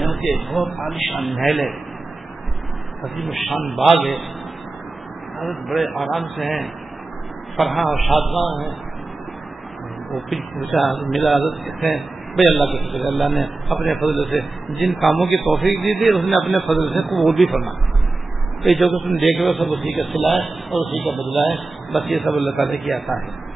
یعنی کہ بہت عالیشان محل ہے۔ عظیم شان باغ ہے۔ حضرت بڑے آرام سے ہیں۔ فرحاں اور شادگاہ ہیں۔ وہ پوچھا، ملا حضرت کہتے ہیں، بھائی اللہ کے فضل اللہ نے اپنے فضل سے جن کاموں کی توفیق دی تھی، اس نے اپنے فضل سے قبول بھی فرما تو جو کچھ تم دیکھ رہے ہو، سب اسی کا سلا ہے اور اسی کا بدلا ہے۔ بس یہ سب اللہ تعالیٰ کی آتا ہے۔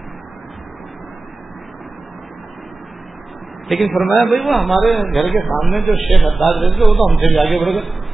لیکن فرمایا بھائی وہ ہمارے گھر کے سامنے جو شیخ اداز رہتے وہ تو ہم سے بھی آگے بڑھ گئے۔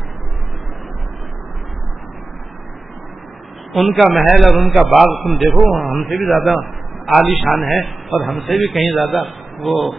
ان کا محل اور ان کا باغ تم دیکھو، ہم سے بھی زیادہ عالی شان ہے اور ہم سے بھی کہیں زیادہ وہ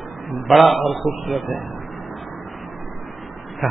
بڑا اور خوبصورت ہے۔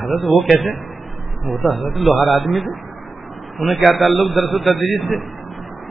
حضرت وہ کیسے؟ وہ تو حضرت لوہار آدمی تھے۔ انہیں کیا تعلق درس و تدریس سے؟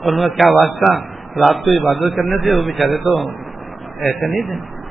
اور ان کا کیا واسطہ رات کو عبادت کرنے سے؟ وہ بیچارے تو ایسے نہیں تھے۔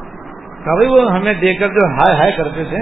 کہا بھائی وہ ہمیں دیکھ کر جو ہائے ہائے کرتے تھے،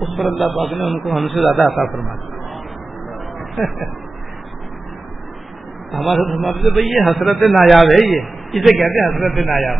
اس پر اللہ پاک نے ان کو ہم سے زیادہ عطا فرما ہمارے سماج بھائی یہ حسرت نایاب ہے یہ۔ اسے کہتے ہیں حسرت نایاب۔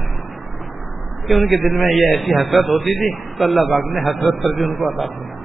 کہ ان کے دل میں یہ ایسی حسرت ہوتی تھی، تو اللہ پاک نے حسرت کر کے ان کو عطا فرما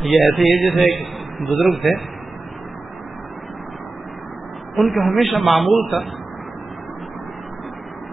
یہ ایسے ہی جیسے ایک بزرگ تھے۔ ان کا ہمیشہ معمول تھا۔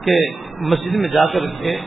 کہ مسجد میں جا کر کے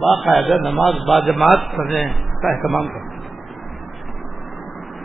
باقاعدہ نماز با جماعت کرنے کا اہتمام کرتے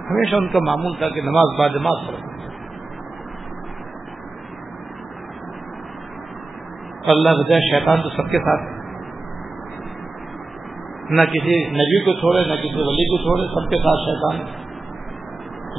ہمیشہ ان کا معمول تھا کہ نماز با جماعت پڑھتے اللہ بجائے شیطان تو سب کے ساتھ ہے۔ نہ کسی نبی کو چھوڑے، نہ کسی ولی کو چھوڑے، سب کے ساتھ شیطان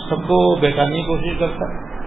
سب کو بیٹھانے کی کوشش کرتا ہے۔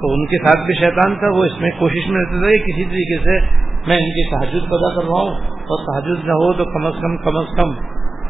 تو ان کے ساتھ بھی شیطان تھا، وہ اس میں کوشش میں رہتا تھا کہ کسی طریقے سے میں ان کی تحجد پیدا کرواؤں اور تحجد نہ ہو تو کم از کم کم از کم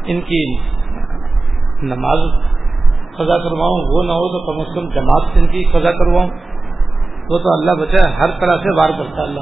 ان کی نماز قضا کرواؤں، وہ نہ ہو تو کم از کم جماعت ان کی قضا کرواؤں۔ وہ تو اللہ بچائے، ہر طرح سے وار کرتا اللہ۔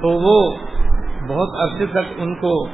تو وہ بہت عرصے تک ان کو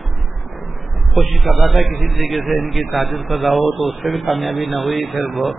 کوشش کر رہا تھا، کسی طریقے سے ان کی تاجر قضا ہو تو اس سے بھی کامیابی نہ ہوئی، پھر وہ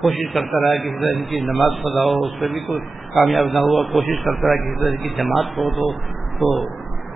کوشش کرتا رہا کسی طرح ان کی نماز پڑھا ہو، اس پہ بھی کوئی کامیاب نہ ہوا، کوشش کرتا رہا کسی طرح کی جماعت ہو تو تو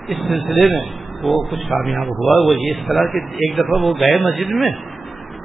اس سلسلے میں وہ کچھ کامیاب ہوا۔ وہ اس طرح کہ ایک دفعہ وہ گئے مسجد میں،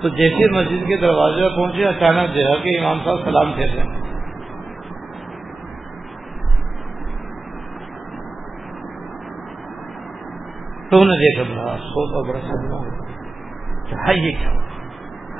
تو جیسے مسجد کے دروازے پر پہنچے، اچانک جو ہے کہ امام صاحب سلام پھیر رہے ہیں۔ تو انہیں دیکھا، بڑا سوچ اور بڑا سب ہائی یہ کیا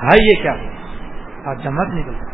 ہائی یہ کیا؟ آج جماعت نکل گئی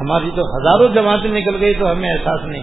ہماری تو ہزاروں جماعتیں نکل گئی تو ہمیں احساس نہیں،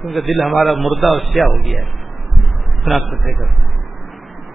کیونکہ دل ہمارا مردہ اور سیاہ ہو گیا ہے۔ کر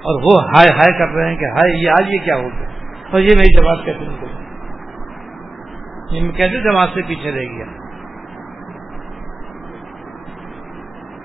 اور وہ ہائے ہائے کر رہے ہیں کہ ہائے، یہ آج یہ کیا ہو گیا؟ اور یہ میری جماعت کیسے نکل گئی؟ میں کیسے جماعت سے پیچھے رہ گیا۔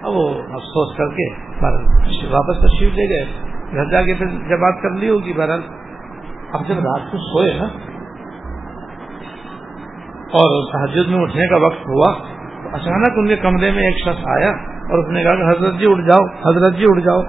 اب وہ افسوس کر کے واپس تشریف لے گئے۔ گھر جا کے پھر جماعت کر لی ہوگی بہرحال۔ اب جب رات کو سوئے نا اور تحجد میں اٹھنے کا وقت ہوا تو اچانک ان کے کمرے میں ایک شخص آیا اور اس نے کہا کہ حضرت جی اٹھ جاؤ، حضرت جی اٹھ جاؤ۔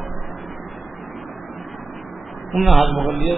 انہوں نے ہاتھ مغل لیا۔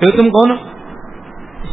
پھر تم کون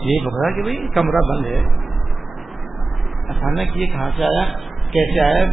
یہ بتا کہ بھائی کمرہ بند ہے۔ اچانک یہ کہاں سے آیا؟ کیسے آیا؟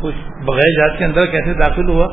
کچھ بغیر جات کے اندر کیسے داخل ہوا؟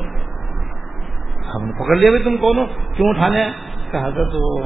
ہم نے پکڑ لیا بھائی تم کون ہو کیوں اٹھانے؟ کہا تھا تو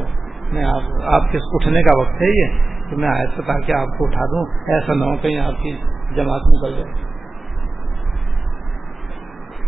میں آپ کے اٹھنے کا وقت ہے یہ کہ میں آیا تھا تاکہ آپ کو اٹھا دوں، ایسا نہ ہو کہیں آپ کی جماعت نکل جائے۔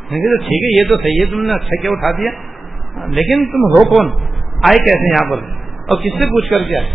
تو اچھا ٹھیک ہے، یہ تو صحیح ہے، تم نے اچھا کیا اٹھا دیا۔ لیکن تم ہو کون؟ آئے کیسے یہاں پر؟ اور کس سے پوچھ کر کے آئے؟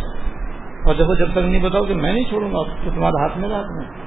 اور دیکھو، جب تک نہیں بتاؤ کہ میں نہیں چھوڑوں گا، تو تمہارا ہاتھ میں ہاتھ میں۔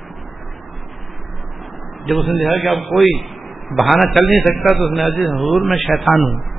جب اس نے دیکھا کہ اب کوئی بہانہ چل نہیں سکتا تو اس نے عزیز حضور میں شیطان ہوں۔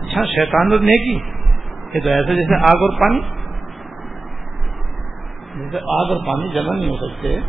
اچھا شیطان اور نیکی۔ یہ تو ایسے جیسے آگ اور پانی۔ جیسے آگ اور پانی جمع نہیں ہو سکتے۔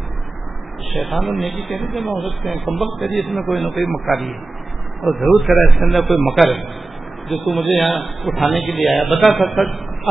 شیطان اور نیکی کیسے جمع ہو سکتے ہیں۔ کمبل کریے اس میں کوئی نہ کوئی مکاری ہے۔ اور ضرور کرا اس کے اندر کوئی مکر ہے۔ جو تو مجھے یہاں اٹھانے کے لیے آیا۔ بتا سکتا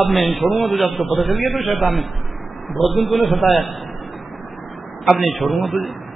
اب میں چھوڑوں گا تجھے، اب تو پتہ چل گیا تو شیطان نے بہت دن تو نے ستایا۔ اب نہیں چھوڑوں گا تجھے۔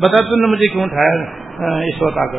بتا تم نے مجھے کیوں اٹھایا اس وقت آ کر؟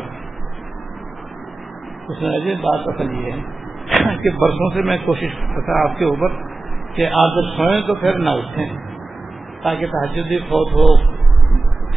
اس نے بات اصل یہ ہے کہ برسوں سے میں کوشش کرتا آپ کے اوپر کہ آپ جب سوئیں تو پھر نہ اٹھیں، تاکہ تحجد بھی فوت ہو،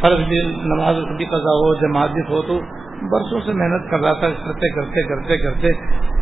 فرض بھی نماز بھی قضا ہو، جماعت بھی فوت ہو۔ برسوں سے محنت کر رہا تھا کرتے کرتے کرتے کرتے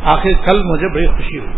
آخر کل مجھے بڑی خوشی ہوئی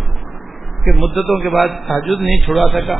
کہ مدتوں کے بعد تحجد نہیں چھڑا سکا،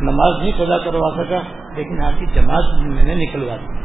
نماز نہیں پیدا کروا سکا، لیکن آپ کی جماعت میں نے نکلوا دی۔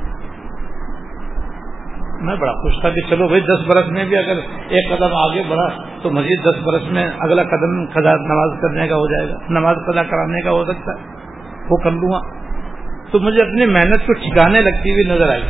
میں بڑا خوش تھا کہ چلو بھائی دس برس میں بھی اگر ایک قدم آگے بڑھا تو مزید دس برس میں اگلا قدم نماز کرنے کا ہو جائے گا، نماز پیدا کرانے کا ہو سکتا ہے، وہ کر لوں گا۔ تو مجھے اپنی محنت کو ٹھکانے لگتی ہوئی نظر آئی۔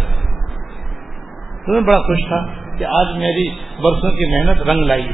تو میں بڑا خوش تھا کہ آج میری برسوں کی محنت رنگ لائی۔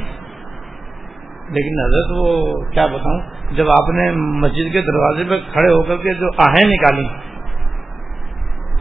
لیکن حضرت وہ کیا بتاؤں، جب آپ نے مسجد کے دروازے پہ کھڑے ہو کر کے جو آہیں نکالی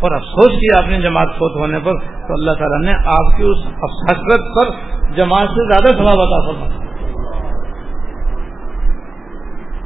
اور افسوس کیا آپ نے جماعت فوت ہونے پر، تو اللہ تعالیٰ نے آپ کی اس حسرت پر جماعت سے زیادہ سواب عطا فرما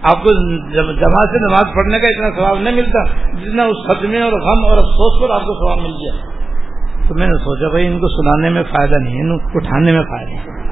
آپ کو جماعت سے نماز پڑھنے کا اتنا ثواب نہیں ملتا جتنا اس خدمے اور غم اور افسوس پر آپ کو ثواب مل گیا۔ تو میں نے سوچا، بھائی، ان کو سنانے میں فائدہ نہیں ہے ان کو اٹھانے میں فائدہ ہے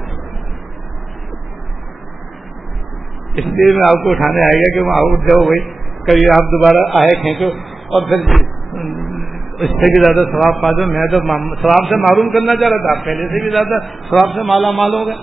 اس لیے میں آپ کو اٹھانے آئے گا کہ وہاں اٹھ جاؤ بھائی، کبھی آپ دوبارہ آئے کھینچو اور پھر جی۔ اس سے بھی زیادہ ثواب پا دو، میں تو ثواب سے معلوم کرنا چاہ رہا تھا، پہلے سے بھی زیادہ ثواب سے مالا مال ہو گئے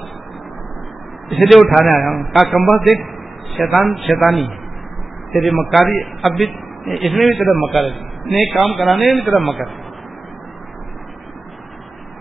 اس لیے اٹھانے آیا ہوں۔ کہا کمبا دیکھ، شیطان شیطانی ہے تیری مکاری اب بھی اس میں بھی طرف مکر ہے۔ نہیں، کام کرانے میں طرف مکر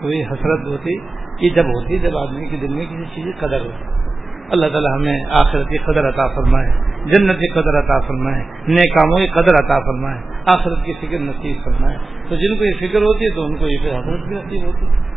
کوئی حسرت ہوتی یہ جب ہوتی، جب آدمی کے دل میں کسی چیز کی قدر ہوتی۔ اللہ تعالیٰ ہمیں آخرت کی قدر عطا فرمائے، جنت کی قدر عطا فرمائے نئے کاموں کی قدر عطا فرمائے، آخرت کی فکر نصیب فرمائے۔ تو جن کو یہ فکر ہوتی ہے تو ان کو یہ پھر حضرت بھی نصیب ہوتی ہے۔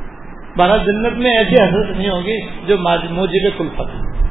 بہرحال جنت میں ایسی حضرت نہیں ہوگی جو موجب کل فتح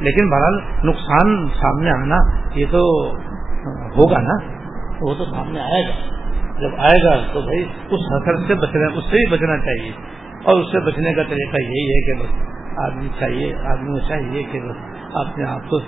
لیکن بہرحال نقصان سامنے آنا یہ تو ہوگا نا، وہ تو سامنے آئے گا۔ جب آئے گا تو بھائی اس حسر سے بچنا اس سے بھی بچنا چاہیے۔ اور اس سے بچنے کا طریقہ یہی ہے کہ بس آدمی چاہیے آدمی کو چاہیے کہ اپنے آپ کو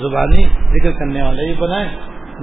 زبانی ذکر کرنے والے بھی بنائیں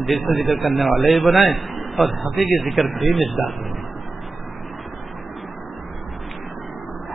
دل سے ذکر کرنے والے بھی بنائیں اور حقیقی ذکر بھی مزدار کریں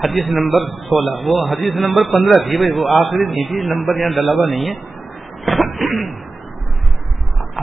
حدیث نمبر سولہ۔ وہ حدیث نمبر پندرہ تھی بھائی، وہ آخری نہیں تھی، نمبر یہاں ڈلا ہوا نہیں ہے۔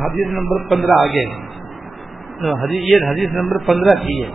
حدیث نمبر پندرہ آگے۔ یہ حدیث نمبر پندرہ تھی ہے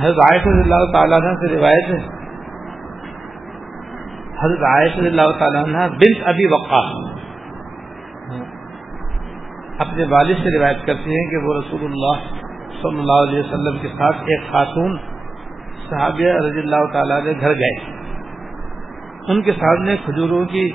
حضرت عائشہ رضی اللہ تعالیٰ عنہ سے روایت ہے۔ حضرت عائشہ رضی اللہ تعالیٰ عنہ بنت ابی وقا اپنے والد سے روایت کرتی ہیں کہ وہ رسول اللہ صلی اللہ علیہ وسلم کے ساتھ ایک خاتون صحابیہ رضی اللہ تعالیٰ کے گھر گئے۔ ان کے سامنے کھجوروں کی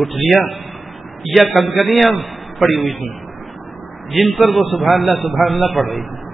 گٹھلیاں یا کنکریاں پڑی ہوئی تھیں، جن پر وہ سبحان اللہ سبحان اللہ پڑھ رہی تھی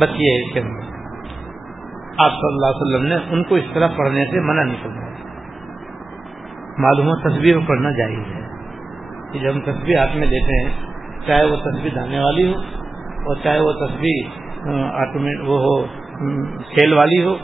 بس یہ کہ آپ صلی اللہ علیہ وسلم نے ان کو اس طرح پڑھنے سے منع نہیں کرنا معلوم تصویر پڑھنا جائز ہے۔ کہ جب ہم تصویر ہاتھ میں دیتے ہیں، چاہے وہ تصویر دانے والی ہو اور چاہے وہ تصویر وہ ہو کھیل والی ہو،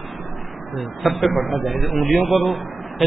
سب پہ پڑھنا چاہیے انگلیوں پر ہو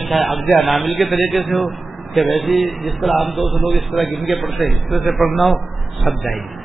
چاہے اگزے انامل کے طریقے سے ہو کہ ویسے جس طرح عام طور سے لوگ اس طرح گن کے پڑھتے ہیں، اس طرح سے پڑھنا ہو، سب جائیے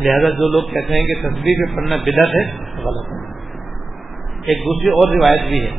لہذا جو لوگ کہتے ہیں کہ تصویر پہ پڑھنا بدت ہے، غلط ہے۔ ایک دوسری اور روایت بھی ہے۔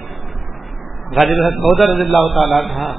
غالب سعودہ رضی اللہ تعالیٰ ہاں،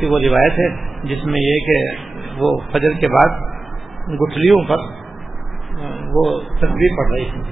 کی وہ روایت ہے جس میں یہ کہ وہ فجر کے بعد گٹھلیوں پر، وہ تصویر پڑھ رہی تھی۔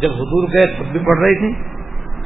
جب حضور گئے تب بھی پڑھ رہی تھی۔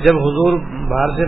جب حضور باہر سے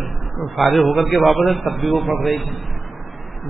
فارغ ہو کر کے واپس ہے تب بھی وہ پڑھ رہی تھی۔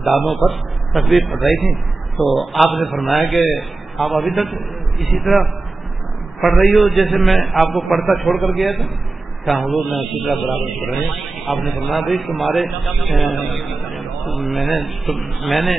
دانوں پر تصویر پڑھ رہی تھی۔ تو آپ نے فرمایا کہ آپ ابھی تک اسی طرح پڑھ رہی ہو، جیسے میں آپ کو پڑھتا چھوڑ کر گیا تھا۔ کیا حضور میں اسی طرح برابر پڑھ رہے ہیں۔ آپ نے فرمایا بھائی، تمہارے میں نے میں نے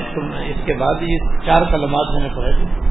اس کے بعد یہ چار کلمات میں نے پڑھے تھے۔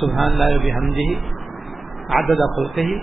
سبحان اللہ بھی ہم جی عادت کھلتے ہی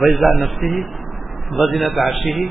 وزا نفسی ہی وزنت عاشی ہی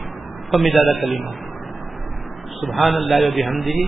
کمیداد کلیمہ سبحان اللہ بھی ہم جی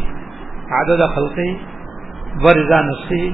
عادت خلتے ہی و رضا نفسی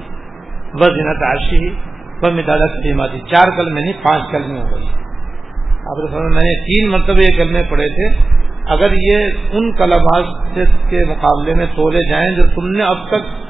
و زنت عرشی و مداد کلیماتی چار کلمے نہیں، پانچ کلمے ہو گئی۔ آپ میں نے تین مرتبہ یہ کلمے پڑھے تھے۔ اگر یہ ان کلمات کے مقابلے میں تولے جائیں جو تم نے اب تک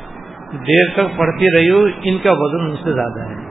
دیر تک پڑھتی رہی ہو، ان کا وزن ان سے زیادہ ہے۔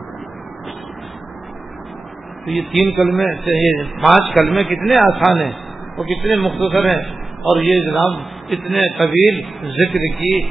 تو یہ تین کلمے یہ پانچ کلمے کتنے آسان ہیں، وہ کتنے مختصر ہیں، اور یہ جناب اتنے طویل ذکر کی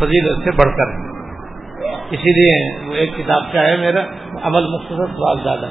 فضیلت سے بڑھ کر اسی لیے وہ ایک کتاب کیا ہے میرا، عمل مختصر، سوال زیادہ۔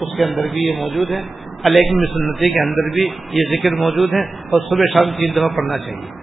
اس کے اندر بھی یہ موجود ہے۔ علیکم سنتی کے اندر بھی یہ ذکر موجود ہے اور صبح شام تین دفعہ پڑھنا چاہیے۔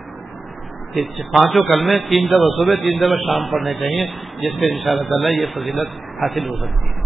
پانچوں کل میں تین دفعہ صبح، تین دفعہ شام پڑھنے چاہیے، جس سے ان شاء اللہ تعالیٰ یہ فضیلت حاصل ہو سکتی ہے۔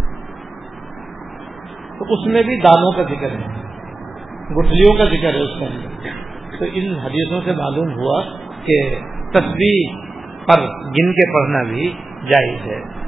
تو اس میں بھی دانوں کا ذکر ہے، گٹھلیوں کا ذکر ہے اس کے اندر۔ تو ان حدیثوں سے معلوم ہوا کہ تصویر پر گن کے پڑھنا بھی جائز ہے۔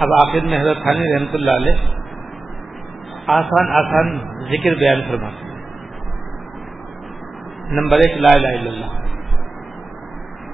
اب آخر میں حضرت خانی رحمت اللہ علیہ آسان آسان ذکر بیان فرماتے ہیں۔ نمبر ایک، لا الہ الا اللہ۔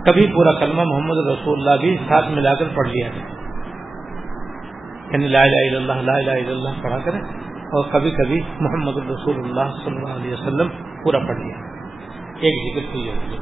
کبھی پورا کلمہ محمد رسول اللہ بھی ساتھ ملا کر پڑھ لیا جائے یعنی لا الہ الا اللہ، لا الہ الا اللہ پڑھا کریں۔ اور کبھی کبھی محمد الرسول اللہ صلی اللہ علیہ وسلم پورا پڑھ لیا۔ ایک ذکر کی ہوگی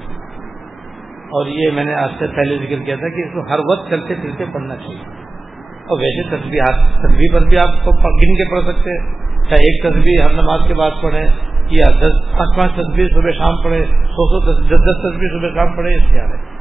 اور یہ میں نے آج سے پہلے ذکر کیا تھا کہ اس کو ہر وقت چلتے پھرتے پڑھنا چاہیے۔ اور ویسے تصویر تصویر پر بھی آپ کو گن کے پڑھ سکتے چاہے ایک تصویر ہر نماز کے بعد پڑھیں یا دس پانچ پانچ تصویر صبح شام پڑھے سو سو دس دس تصویر صبح شام پڑھے اختیار ہے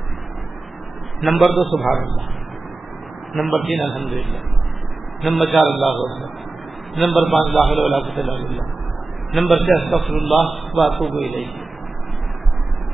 نمبر دو، سبحان اللہ۔ نمبر تین الحمد للہ نمبر چار، اللہ نمبر پانچ داخل اللہ نمبر چھ استفر اللہ باتوں کو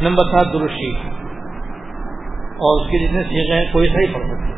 نمبر سات درشی اور اس کے جتنے سیکھے ہیں، کوئی صحیح پڑھ سکتے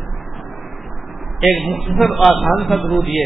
ایک مختصر آسان سا درود یہ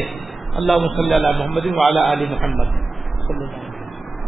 اللہ صلی اللہ محمد وعلی علی محمد.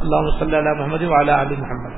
اللہ صلی اللہ محمد وعلی علی محمد.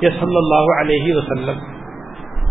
یہ صلی اللہ علیہ وسلم.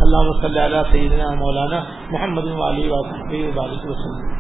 اللہ صلی اللہ سیدنا مولانا محمد وعلی علی وسلم.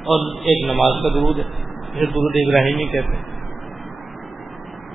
اور ایک نماز کا درود ہے، جسے درود ابراہیمی کہتے ہیں۔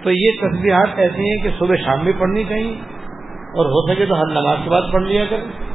تو یہ تصویرات ایسی ہیں کہ صبح شام بھی پڑھنی چاہیے اور ہو سکے تو ہر نماز کے بعد پڑھ لیا کریں۔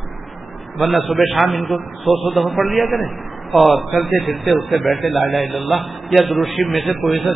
ورنہ صبح شام ان کو سو سو دفعہ پڑھ لیا کریں اور چلتے پھرتے اس سے بیٹھے لا الہ الا اللہ یا دروشیب میں سے کوئی سا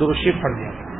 دروشیب پڑھ لیا کریں۔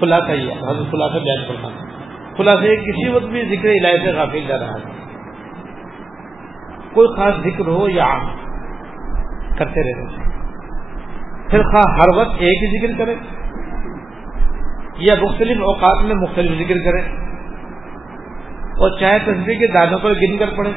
خلاصہ یہ حضرت خلاصہ بیان کرتا ہوں خلاصے کسی وقت بھی ذکر الہی سے غافل جا رہا۔ ہے کوئی خاص ذکر ہو یا عام، کرتے رہتے پھر خواہ ہر وقت ایک ہی ذکر کرے، یا مختلف اوقات میں مختلف ذکر کرے، اور چاہے تصویر کے دانوں پر گن کر پڑے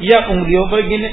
یا انگلیوں پر گنے،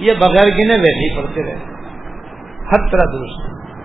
یا بغیر گنے ویسے ہی پڑھتے رہے۔ ہر طرح درست۔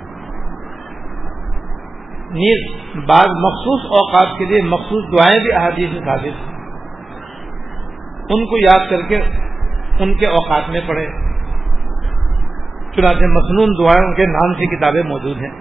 نیز بعض مخصوص اوقات کے لیے مخصوص دعائیں بھی احادیث سے ثابت ان کو یاد کر کے ان کے اوقات میں پڑھے چنانچہ مصنون دعائیں کے نام سے کتابیں موجود ہیں۔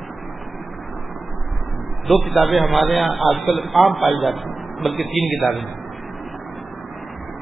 دو کتابیں ہمارے یہاں آج کل عام پائی جاتی ہیں، بلکہ تین کتابیں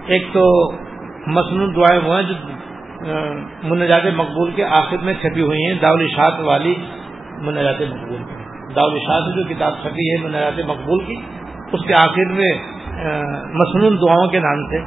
ایک تو مصنون دعائیں وہ ہیں جو منجات مقبول کے آخر میں چھپی ہوئی ہیں داول اشاعت والی منجات مقبول۔ داود شاہ سے جو کتاب چھپی ہے منیات مقبول کی، اس کے آخر میں مصنون دعاؤں کے نام سے،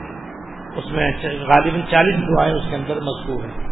اس میں غالباً چالیس دعائیں اس کے اندر مضبوط ہیں۔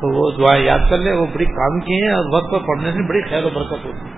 تو وہ دعائیں یاد کر لیں، وہ بڑی کام کی ہیں اور وقت پر پڑھنے سے بڑی خیر و برکت ہوتی ہے۔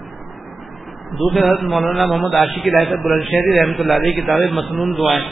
دوسرے حضرت مولانا محمد عاشق کی لائق بلند شہری رحمۃ اللہ علیہ کتابیں مصنون دعائیں۔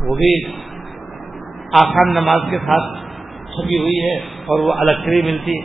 وہ بھی آسان نماز کے ساتھ چھپی ہوئی ہے اور وہ الگ سے بھی ملتی۔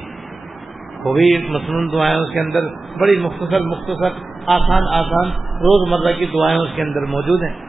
وہ بھی مصنون دعائیں اس کے اندر بڑی مختصر مختصر، آسان آسان روز مرہ کی دعائیں اس کے اندر موجود ہیں۔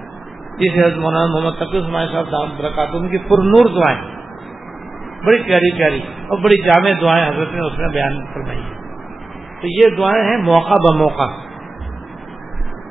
جسے حضرت مولانا محمد تقی صاحب دام برکاتم کی پرنور دعائیں بڑی پیاری پیاری اور بڑی جامع دعائیں حضرت نے اس میں بیان فرمائی ہیں۔ تو یہ دعائیں ہیں موقع بموقع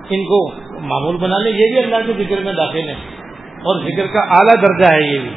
ان کو معمول بنا لیں، یہ بھی اللہ کے ذکر میں داخل ہیں۔ اور ذکر کا اعلیٰ درجہ ہے یہ بھی۔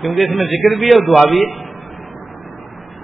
کیونکہ اس میں ذکر بھی ہے اور دعا بھی ہے۔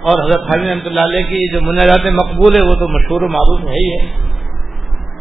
اور حضرت خالی رحمۃ اللہ علیہ کی جو مناجات مقبول ہے وہ تو مشہور و معروف ہے ہی ہے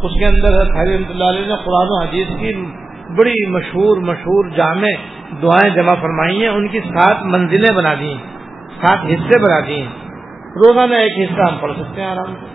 اس کے اندر حضرت خالی رحمۃ اللہ علیہ نے قرآن و حدیث کی بڑی مشہور مشہور جامع دعائیں جمع فرمائی ہیں۔ ان کی سات منزلیں بنا دی ہیں، سات حصے بنا دیے ہیں۔ روزانہ ایک حصہ ہم پڑھ سکتے ہیں آرام سے۔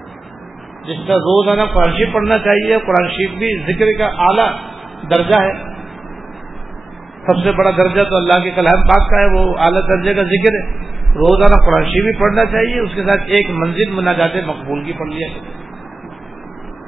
جس کا روزانہ قرآن شریف پڑھنا چاہیے، قرآن شریف بھی ذکر کا اعلیٰ درجہ ہے۔ سب سے بڑا درجہ تو اللہ کے کلام پاک کا ہے، وہ اعلیٰ درجے کا ذکر ہے۔ روزانہ قرآن شریف بھی پڑھنا چاہیے، اس کے ساتھ ایک منزل منا جاتے مقبول کی پڑھ لیا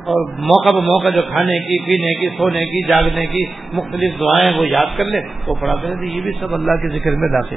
اور موقع بہ موقع جو کھانے کی، پینے کی، سونے کی، جاگنے کی مختلف دعائیں وہ یاد کر لے، وہ پڑھاتے ہیں یہ بھی سب اللہ کے ذکر میں داخل۔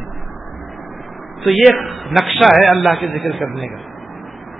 تو یہ نقشہ ہے اللہ کے ذکر کرنے کا۔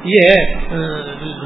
یہ ہے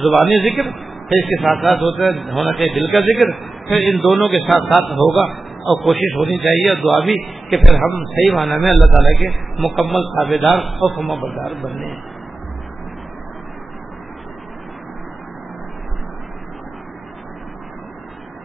زبانی ذکر، پھر اس کے ساتھ ساتھ ہوتا ہے، ہونا چاہیے دل کا ذکر، پھر ان دونوں کے ساتھ ساتھ ہوگا۔ اور کوشش ہونی چاہیے اور دعا بھی کہ پھر ہم صحیح معنی میں اللہ تعالیٰ کے مکمل تابے دار اور فما بردار بننے ہیں۔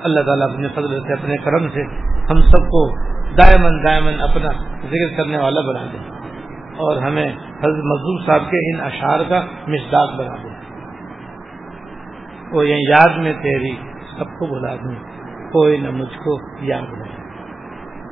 اللہ تعالیٰ اپنے فضل سے، اپنے کرم سے ہم سب کو دائمن دائمن اپنا ذکر کرنے والا بنا دیں اور ہمیں حضرت مزدور صاحب کے ان اشعار کا مزداق بنا دیں وہ یہ یاد میں تیری سب کو بلا دوں۔ کوئی نہ مجھ کو یاد رہے۔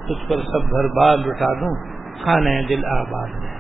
تجھ پر سب گھر بار لٹا دوں کھانے دل آباد رہے۔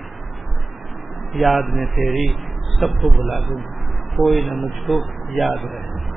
یاد میں تیری سب کو بلا دوں، کوئی نہ مجھ کو یاد رہے۔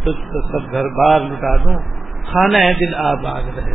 تجھ پر سب گھر بار لٹا دوں کھانا ہے دل آباد رہے۔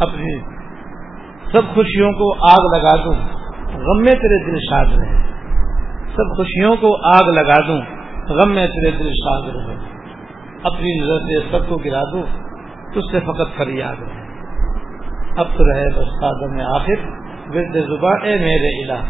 اپنی سب خوشیوں کو آگ لگا دوں، غم میں تیرے دل شاد رہے۔ سب خوشیوں کو آگ لگا دوں، غم میں تیرے دل شاد رہے۔ اپنی نظر سے سب کو گرا دوں تج سے فقط فریاد رہے اب تو رہے بس قادم آخر، ورد زبان، اے میرے الہ۔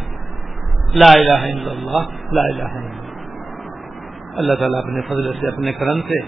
لا الہ الا اللہ، لا الہ الا اللہ۔ اللہ تعالیٰ اپنے فضل سے، اپنے کرم سے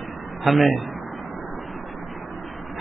ہمیں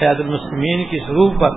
حیات المسلمین کی سروپ پر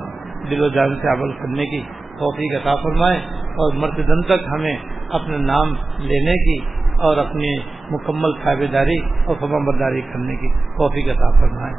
دل و جان سے عمل کرنے کی توفیق عطا فرمائے اور مرتدن تک ہمیں اپنا نام لینے کی اور اپنی مکمل تابے داری اور فبم برداری کرنے کی توفیق عطا فرمائے۔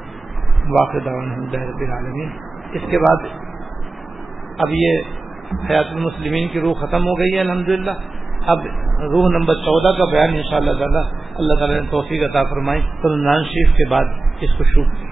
واقع العالمین۔ اس کے بعد اب یہ حیات المسلمین کی روح ختم ہو گئی ہے، الحمدللہ۔ اب روح نمبر چودہ کا بیان ان شاء اللہ تعالیٰ اللہ تعالیٰ نے توفیق عطا فرمائی۔ تو شریف کے بعد اس کو شروع کیا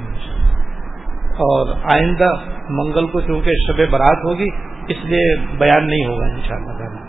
اور آئندہ منگل کو چونکہ شب برات ہوگی، اس لیے بیان نہیں ہوگا ان شاء اللہ تعالیٰ۔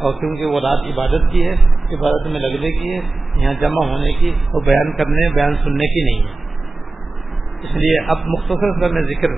اور کیونکہ وہ رات عبادت کی ہے، عبادت میں لگنے کی ہے، یہاں جمع ہونے کی اور بیان کرنے، بیان سننے کی نہیں ہے۔ اس لیے اب مختصر سر میں ذکر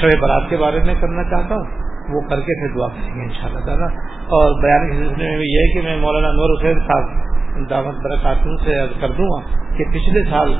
شب برات کے بارے میں کرنا چاہتا ہوں۔ وہ کر کے پھر دعا کریں گے ان شاء اللہ تعالیٰ۔ اور بیان کے سلسلے میں بھی یہ ہے کہ میں مولانا انور حسین صاحب، دعوت برکاتوں سے کر دوں گا کہ پچھلے سال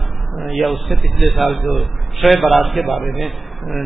یا اس سے پچھلے سال جو شعیب برات کے بارے میں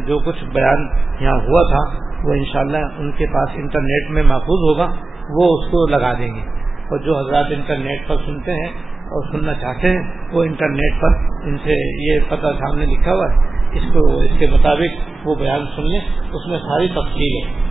جو کچھ بیان یہاں ہوا تھا، وہ انشاءاللہ ان کے پاس انٹرنیٹ میں محفوظ ہوگا۔ وہ اس کو لگا دیں گے۔ اور جو حضرات انٹرنیٹ پر سنتے ہیں اور سننا چاہتے ہیں، وہ انٹرنیٹ پر ان سے یہ پتہ سامنے لکھا ہوا ہے۔ اس کو، اس کے مطابق وہ بیان سن لیں۔ اس میں ساری تفصیل ہے۔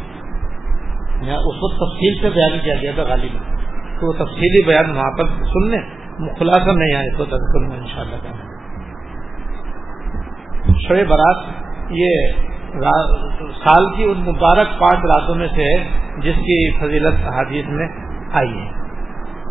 اس وقت تفصیل سے بیان کیا گیا تھا غالب تو وہ تفصیلی بیان وہاں پر سن لیں۔ خلاصہ میں یہاں اس کو کروں گا ان شاء اللہ شب برات یہ سال کی ان مبارک پانچ راتوں میں سے ہے جس کی فضیلت حادیث میں آئی ہے۔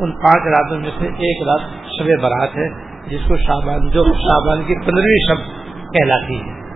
ان پانچ راتوں میں سے ایک رات شب برات ہے، جس کو شابان جو شابان کی پندرہویں شب کہلاتی ہے۔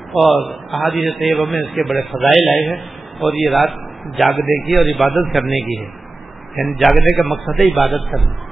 اور احادیث طیبہ میں اس کے بڑے فضائل آئے ہیں اور یہ رات جاگنے کی اور عبادت کرنے کی ہے۔ یعنی جاگنے کا مقصد ہے عبادت کرنا۔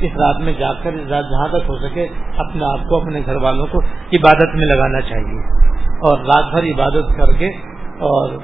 اس رات میں جا کر اس رات جہاں تک ہو سکے اپنے آپ کو، اپنے گھر والوں کو عبادت میں لگانا چاہیے۔ اور رات بھر عبادت کر کے اور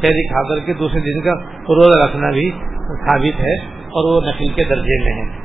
شہری کھا کر کے دوسرے دن کا روزہ رکھنا بھی ثابت ہے اور وہ نقل کے درجے میں ہے۔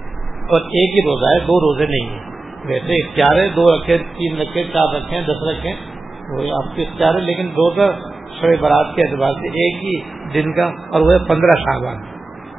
اور ایک ہی روزہ ہے، دو روزے نہیں ہیں۔ ویسے اختیار ہے، دو رکھے تین رکھے چار رکھے دس رکھے وہ آپ کے اختیار ہے، لیکن روزہ شب برات کے اعتبار سے ایک ہی دن کا اور وہ پندرہ شعبان۔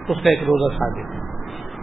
اس کا ایک روزہ ثابت ہے۔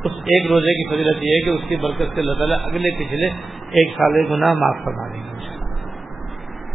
اس ایک روزے کی فضیلت یہ ہے کہ اس کی برکت سے اللہ تعالیٰ اگلے پچھلے ایک سال گناہ معاف کروا دیں گے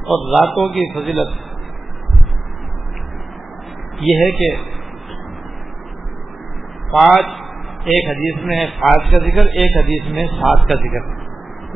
اور راتوں کی فضیلت یہ ہے کہ پانچ ایک حدیث میں ہے، پانچ کا ذکر، ایک حدیث میں سات کا ذکر۔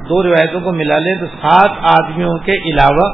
دو روایتوں کو ملا لیں تو سات آدمیوں کے علاوہ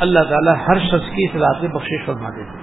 اللہ تعالیٰ ہر شخص کی اس رات میں بخش فرما دیتے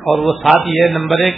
اور وہ ساتھ یہ نمبر ایک۔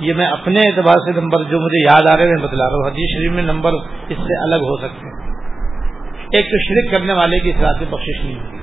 یہ میں اپنے اعتبار سے نمبر جو مجھے یاد آ رہے ہیں بتلا رہا ہوں۔ حدیث شریف میں نمبر اس سے الگ ہو سکتے ہیں۔ ایک تو شرک کرنے والے کی اس رات میں بخش نہیں ہوگی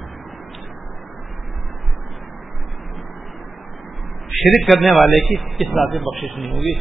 شرک کرنے والے کی اس رات میں بخش نہیں ہوگی۔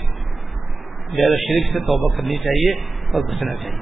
لہٰذا شرک سے توبہ کرنی چاہیے اور بچنا چاہیے۔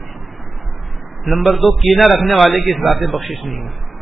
نمبر دو کینا رکھنے والے کی اس رات میں بخش نہیں ہوگی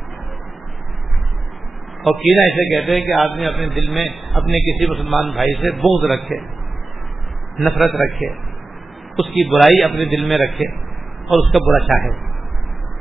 اور کینا اسے کہتے ہیں کہ آدمی اپنے دل میں اپنے کسی مسلمان بھائی سے بغض رکھے، نفرت رکھے، اس کی برائی اپنے دل میں رکھے اور اس کا برا چاہے۔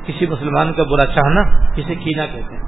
کسی مسلمان کا برا چاہنا اسے کینا کہتے ہیں،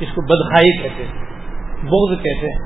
اس کو بدخائی کہتے ہیں، بغض کہتے ہیں،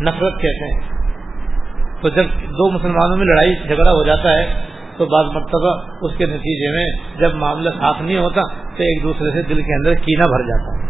نفرت کہتے ہیں۔ تو جب دو مسلمانوں میں لڑائی، جھگڑا ہو جاتا ہے، تو بعض مرتبہ اس کے نتیجے میں جب معاملہ صاف نہیں ہوتا، تو ایک دوسرے سے دل کے اندر کینا بھر جاتا ہے۔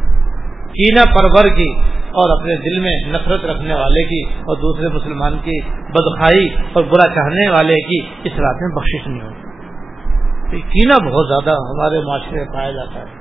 کینا پرور کی اور اپنے دل میں نفرت رکھنے والے کی اور دوسرے مسلمان کی بدخائی اور برا چاہنے والے کی اس رات میں بخشش نہیں ہوتی۔ کینا بہت زیادہ ہمارے معاشرے میں پایا جاتا ہے۔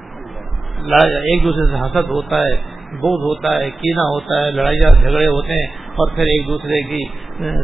ایک دوسرے سے حسد ہوتا ہے بودھ ہوتا ہے کینا ہوتا ہے، لڑائیاں جھگڑے ہوتے ہیں اور پھر ایک دوسرے کی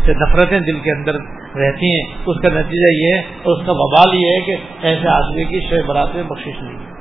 سے نفرتیں دل کے اندر رہتی ہیں۔ اس کا نتیجہ یہ ہے اور اس کا وبال یہ ہے کہ ایسے آدمی کی شہ برات میں بخش نہیں۔ ہے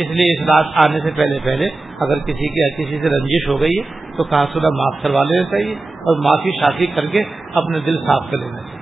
اس لیے اس رات آنے سے پہلے پہلے اگر کسی کی کسی سے رنجش ہو گئی ہے تو کہاں سنا معاف کروا لینا چاہیے اور معافی شافی کر کے اپنے دل صاف کر لینا چاہیے۔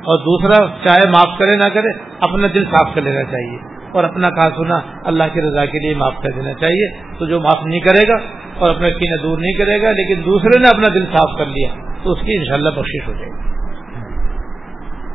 اور دوسرا، چاہے معاف کرے نہ کرے، اپنا دل صاف کر لینا چاہیے اور اپنا کہا سنا اللہ کی رضا کے لیے معاف کر دینا چاہیے۔ تو جو معاف نہیں کرے گا اور اپنے کینہ دور نہیں کرے گا، لیکن دوسرے نے اپنا دل صاف کر لیا، تو اس کی انشاءاللہ بخش ہو جائے گی۔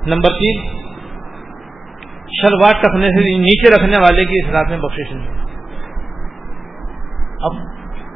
نمبر تین شلوار رکھنے سے نیچے رکھنے والے کی اس رات میں بخش نہیں۔ اب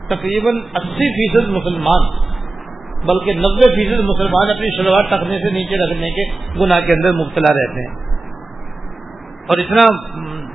تقریباً اسی فیصد مسلمان، بلکہ نبے فیصد مسلمان اپنی شلوار ٹکنے سے نیچے رکھنے کے گناہ کے اندر مبتلا رہتے ہیں۔ اور اتنا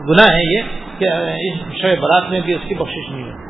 گناہ ہے یہ کہ اس شب برات میں بھی اس کی بخش نہیں ہوتی۔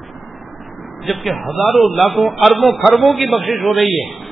جبکہ ہزاروں، لاکھوں، اربوں خربوں کی بخش ہو رہی ہے۔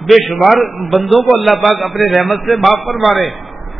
بے شمار بندوں کو اللہ پاک اپنے رحمت سے معاف پر مارے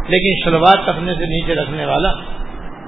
لیکن شلوار ٹکنے سے نیچے رکھنے والا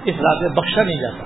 اس رات میں بخشا نہیں جاتا۔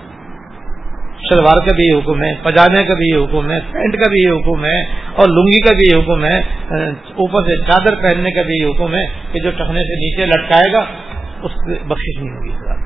شلوار کا بھی حکم ہے پجانے کا بھی یہ حکم ہے، پینٹ کا بھی یہ حکم ہے، اور لنگی کا بھی یہ حکم ہے۔ اوپر سے چادر پہننے کا بھی حکم ہے کہ جو ٹکنے سے نیچے لٹکائے گا، اس سے بخش نہیں ہوگی اس رات۔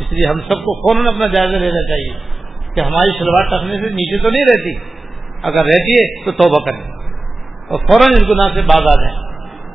اس لیے ہم سب کو فوراً اپنا جائزہ لینا چاہیے کہ ہماری شلوار ٹکنے سے نیچے تو نہیں رہتی، اگر رہتی ہے تو توبہ کریں۔ اور فوراً اس گناہ سے باز آ جائیں۔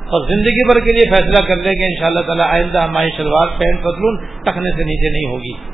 اور زندگی بھر کے لیے فیصلہ کر لیں کہ ان شاء اللہ تعالیٰ آئندہ ہماری شلوار، پینٹ، پتلون ٹکنے سے نیچے نہیں ہوگی۔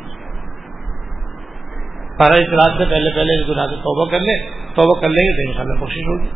سارا اس رات سے پہلے پہلے اس گناہ سے توبہ کر لیں، توبہ کر لیں گے تو ان شاء اللہ کوشش ہوگی۔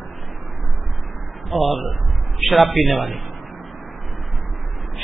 اور شراب پینے والے۔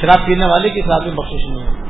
شراب پینے والے کی ساتھ میں بخش نہیں ہوگی۔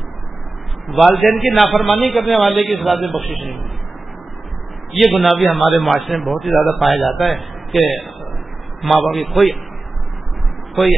والدین کی نافرمانی کرنے والے کی ساتھ میں بخش نہیں ہوگی۔ یہ گناہ بھی ہمارے معاشرے میں بہت ہی زیادہ پایا جاتا ہے کہ ماں باپ کی کوئی کوئی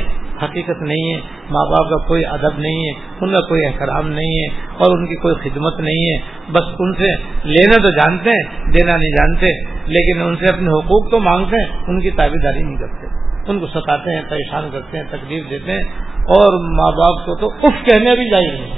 حقیقت نہیں ہے، ماں باپ کا کوئی ادب نہیں ہے، ان کا کوئی احترام نہیں ہے اور ان کی کوئی خدمت نہیں ہے۔ بس ان سے لینا تو جانتے ہیں، دینا نہیں جانتے، لیکن ان سے اپنے حقوق تو مانگتے ہیں، ان کی تابے داری نہیں کرتے۔ ان کو ستاتے ہیں، پریشان کرتے ہیں، تکلیف دیتے ہیں اور ماں باپ کو تو اف کہنے بھی چاہیے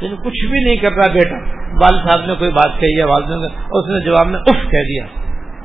لیکن کچھ بھی نہیں کر رہا بیٹا۔ والد صاحب نے کوئی بات کہی ہے والد نے اس نے جواب میں اف کہہ دیا۔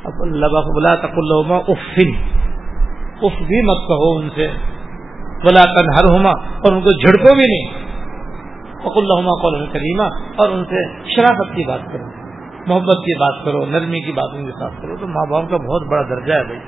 اب اللہ بلا تک اللہ افن اف بھی مت کہو ان سے۔ بلا کن ہر ہوما اور ان کو جھڑکو بھی نہیں۔ فق اللہ قول کریمہ اور ان سے شرافت کی بات کرو، محبت کی بات کرو، نرمی کی باتوں کے ساتھ کرو۔ تو ماں باپ کا بہت بڑا درجہ ہے بھائی۔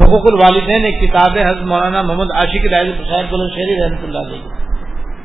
حقوق الوالدین ایک کتاب ہے، حضرت مولانا محمد عاشق رائے شاید بلند شہری رحمۃ اللہ علیہ۔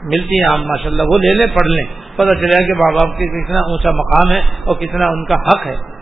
ملتی ہیں عام ماشاء اللہ وہ لے لیں، پڑھ لیں۔ پتہ چلے کہ ماں باپ کے کتنا اونچا مقام ہے اور کتنا ان کا حق ہے۔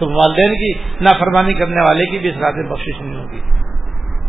تو والدین کی نافرمانی کرنے والے کی بھی اس رات میں بخش نہیں ہوگی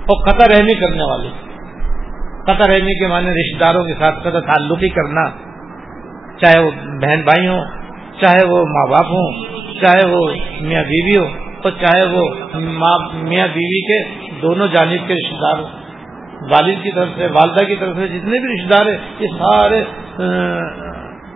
اور قطر رحمی کرنے والے قطر رحمی کے معنی رشتے داروں کے ساتھ قطر تعلقی کرنا، چاہے وہ بہن بھائی ہوں، چاہے وہ ماں باپ ہوں، چاہے وہ میاں بیوی ہو اور چاہے وہ میاں بیوی کے دونوں جانب کے رشتے دار۔ ہوں والد کی طرف سے، والدہ کی طرف سے جتنے بھی رشتے دار ہیں، یہ سارے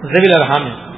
زبیل الرحام ہیں۔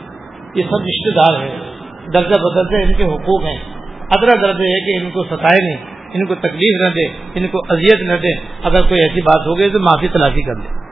یہ سب رشتے دار ہیں۔ درجہ بدلتے ان کے حقوق ہیں۔ ادرا درجے ہے کہ ان کو ستائے نہیں، ان کو تکلیف نہ دے، ان کو اذیت نہ دے۔ اگر کوئی ایسی بات ہو گئی تو معافی تلافی کر دے۔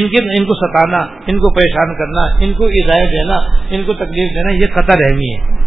ان کے، ان کو ستانا، ان کو پریشان کرنا، ان کو ہدایت دینا، ان کو تکلیف دینا، یہ قطر رحمی ہے۔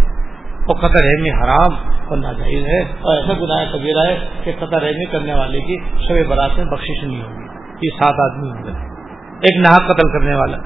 اور قطر رحمی حرام اور ناجائز ہے۔ اور ایسا گناہ کبیرہ ہے کہ قطر رحمی کرنے والے کی شب برات میں بخشش نہیں ہوگی۔ یہ سات آدمی ہوں گے۔ ایک ناحک قتل کرنے والا،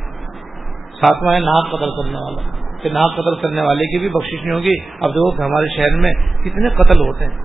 ساتواں ہے ناحک قتل کرنے والا۔ کہ ناحک قتل کرنے والے کی بھی بخشش نہیں ہوگی۔ اب دیکھو کہ ہمارے شہر میں کتنے قتل ہوتے ہیں۔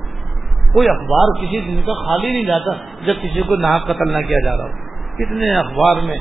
کوئی اخبار کسی دن کا خالی نہیں جاتا جب کسی کو ناحک قتل نہ کیا جا رہا ہو۔ کتنے اخبار میں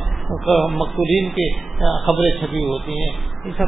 مقتولین کی خبریں چھپی ہوتی ہیں۔ یہ سب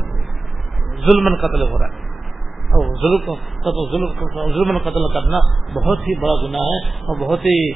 ظلم قتل ہو رہا ہے۔ ظلم قتل کرنا بہت ہی بڑا گناہ ہے اور بہت ہی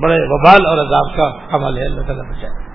بڑے وبال اور عذاب کا عمل ہے۔ اللہ تعالیٰ بچائے۔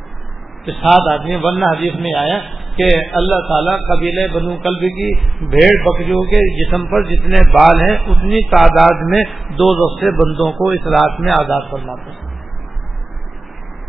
کہ سات آدمی، ورنہ حدیث میں آیا کہ اللہ تعالیٰ قبیلے بنو قلب کی بھیڑ بکریوں کے جسم پر جتنے بال ہیں، اتنی تعداد میں دو دوسرے بندوں کو اس رات میں آزاد فرماتے ہیں۔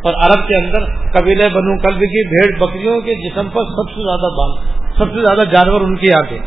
اور عرب کے اندر قبیلے بنو قلب کی بھیڑ بکریوں کے جسم پر سب سے زیادہ بال، سب سے زیادہ جانور ان کے یہاں تھے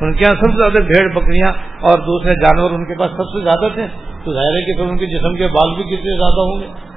ان کے یہاں سب سے زیادہ بھیڑ بکریاں اور دوسرے جانور ان کے پاس سب سے زیادہ تھے۔ تو ظاہر ہے کہ پھر ان کے جسم کے بال بھی کتنے زیادہ ہوں گے۔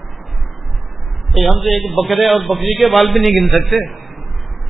ہم سے ایک بکرے اور بکری کے بال بھی نہیں گن سکتے۔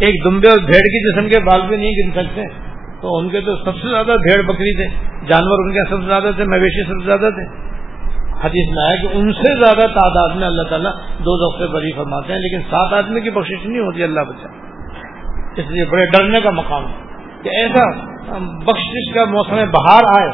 ایک دمبے اور بھیڑ کے جسم کے بال بھی نہیں گن سکتے۔ تو ان کے تو سب سے زیادہ بھیڑ بکری تھے۔ جانور ان کے سب سے زیادہ تھے، مویشی سب سے زیادہ تھے۔ حدیث میں آیا کہ ان سے زیادہ تعداد میں اللہ تعالیٰ دو دفعے بری فرماتے ہیں، لیکن سات آدمی کی بخش نہیں ہوتی، اللہ بچا اس لیے بڑے ڈرنے کا مقام ہے کہ ایسا بخش کا موسم بہار آئے۔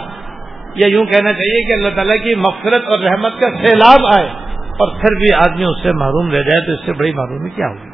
یا یوں کہنا چاہیے کہ اللہ تعالیٰ کی مغفرت اور رحمت کا سیلاب آئے۔ اور پھر بھی آدمی اس سے محروم رہ جائے تو اس سے بڑی معرومی کیا ہوگی؟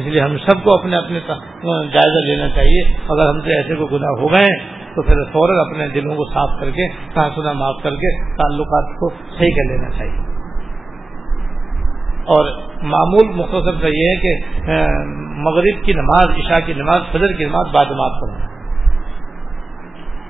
اس لیے ہم سب کو اپنے اپنے جائزہ لینا چاہیے۔ اگر ہم سے ایسے کو گناہ ہو گئے تو پھر فوراً اپنے دلوں کو صاف کر کے سنا معاف کر کے تعلقات کو صحیح کر لینا چاہیے۔ اور معمول مختصر کا یہ ہے کہ مغرب کی نماز، عشاء کی نماز، فجر کی نماز بادمات پڑھنا۔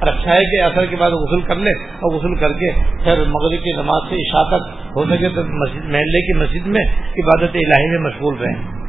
اور اچھا ہے کہ اثر کے بعد غسل کر لے اور غسل کر کے پھر مغرب کی نماز سے عشاء تک ہو سکے تو محلے کی مسجد میں عبادت الہی میں مشغول رہیں۔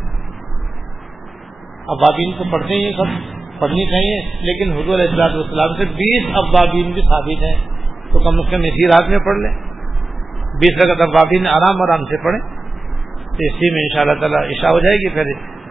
اب آدمی کو پڑھتے ہیں سب، پڑھنی چاہیے، لیکن حضور اجلاس والسلام سے بیس ابابین بھی ثابت ہیں۔ تو کم از کم اسی رات میں پڑھ لیں۔ بیس رقط ابابین آرام آرام سے پڑھیں۔ تو اسی میں ان شاء اللہ تعالیٰ عشاء ہو جائے گی، پھر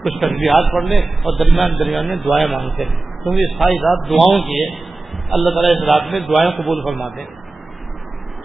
کچھ تصویرات پڑھ لیں اور درمیان درمیان میں دعائیں مانگتے ہیں۔ کیونکہ ساری رات دعاؤں کی ہے۔ اللہ تعالیٰ اس رات میں دعائیں قبول فرماتے ہیں۔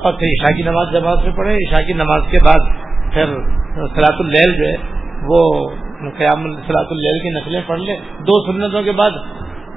اور پھر عشاء کی نماز جماعت میں پڑھیں، عشاء کی نماز کے بعد پھر سلاط اللیل جو ہے، وہ قیام صلاح اللیل کی نسلیں پڑھ لیں۔ دو سنتوں کے بعد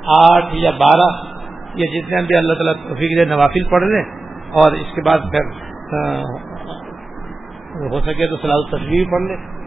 آٹھ یا بارہ یا جتنے بھی اللہ تعالیٰ توفیق دے نوافل پڑھ لیں۔ اور اس کے بعد پھر ہو سکے تو صلاح التصویر پڑھ لیں۔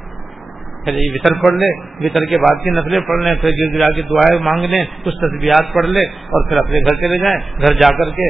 پھر یہ وطر پڑھ لے، وطر کے بعد کی نسلیں پڑھ لیں، پھر گر گرا کی دعائیں مانگ لیں، کچھ تصویرات پڑھ لیں اور پھر اپنے گھر چلے جائیں۔ گھر جا کر کے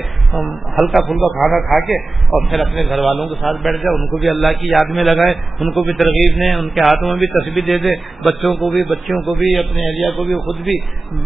ہلکا پھلکا کھانا کھا کے اور پھر اپنے گھر والوں کے ساتھ بیٹھ جائیں ان کو بھی اللہ کی یاد میں لگائے، ان کو بھی ترغیب دیں، ان کے ہاتھوں میں بھی تصویر دے دیں بچوں کو بھی بچوں کو بھی، اپنے اہلیہ کو بھی، خود بھی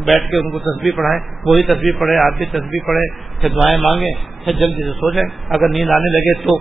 بیٹھ کے ان کو تصویر پڑھائیں۔ وہی تصویر پڑھیں، آپ بھی تصویر پڑھیں، پھر دعائیں مانگیں، پھر جلدی سے سو جائیں۔ اگر نیند آنے لگے تو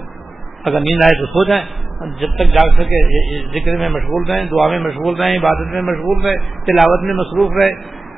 اگر نیند آئے تو سو جائیں۔ جب تک جاگ سکے ذکر میں مشغول رہیں، دعا میں مشغول رہیں، عبادت میں مشغول رہے تلاوت میں مصروف رہے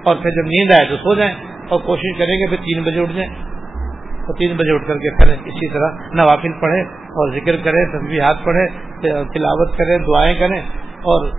اور پھر جب نیند آئے تو سو جائیں اور کوشش کریں گے پھر تین بجے اٹھ جائیں۔ تو تین بجے اٹھ کر کے پھر اسی طرح نوافل پڑھیں اور ذکر کریں تصویر ہاتھ پڑھیں، تلاوت کریں، دعائیں کریں اور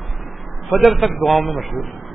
فجر تک دعاؤں میں مشغول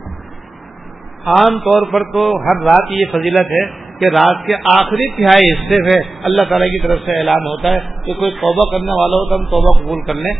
عام طور پر تو ہر رات یہ فضیلت ہے کہ رات کے آخری تہائی حصے میں اللہ تعالیٰ کی طرف سے اعلان ہوتا ہے کہ کوئی توبہ کرنے والا ہو تو ہم توبہ قبول کر لیں۔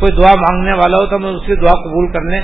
کوئی دعا مانگنے والا ہو تو ہم اس کی دعا قبول کر لیں۔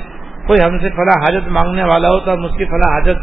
کوئی ہم سے فلاں حاجت مانگنے والا ہو تو ہم اس کی فلاں حاجت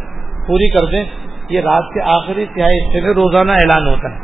پوری کر دیں۔ یہ رات کے آخری تہائی حصے میں روزانہ اعلان ہوتا ہے۔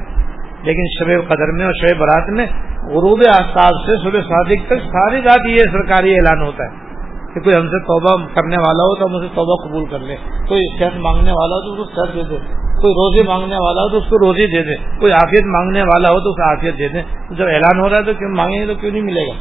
لیکن شب قدر میں اور شب برات میں غروب آفتاب سے صبح صادق تک ساری رات یہ سرکاری اعلان ہوتا ہے۔ کہ کوئی ہم سے توبہ کرنے والا ہو تو ہم اسے توبہ قبول کر لیں کوئی صحت مانگنے والا ہو تو اس کو صحت دے دے۔ کوئی روزی مانگنے والا ہو تو اس کو روزی دے دے۔ کوئی آفیت مانگنے والا ہو تو اسے آفیت دے دیں جب اعلان ہو رہا ہے تو کیوں مانگیں گے تو کیوں نہیں ملے گا؟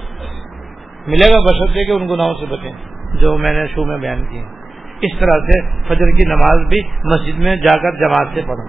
ملے گا بشرطے کہ ان گناہوں سے بچیں، جو میں نے شو میں بیان کیے۔ اس طرح سے فجر کی نماز بھی مسجد میں جا کر جماعت سے پڑھوں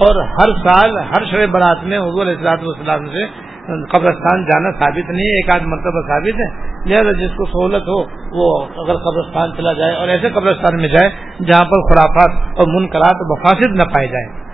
اور ہر سال ہر شب برات میں حضور اصلاط والسلام سے قبرستان جانا ثابت نہیں ہے، ایک آدھ مرتبہ ثابت ہے۔ لہٰذا جس کو سہولت ہو، وہ اگر قبرستان چلا جائے اور ایسے قبرستان میں جائے جہاں پر خرافات اور منقرات مفاصد نہ پائے جائیں۔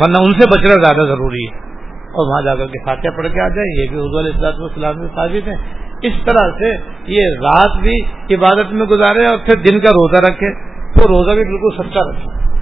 ورنہ ان سے بچنا زیادہ ضروری ہے۔ اور وہاں جا کر کے فاتحہ پڑھ کے آ جائے یہ بھی حضور اصلاط والسلام میں ثابت ہے۔ اس طرح سے یہ رات بھی عبادت میں گزارے اور پھر دن کا روزہ رکھے، تو روزہ بھی بالکل سچا رکھے۔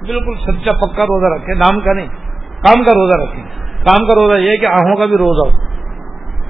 بالکل سچا، پکا روزہ رکھے، نام کا نہیں، کام کا روزہ رکھے۔ کام کا روزہ یہ کہ آنکھوں کا بھی روزہ ہو،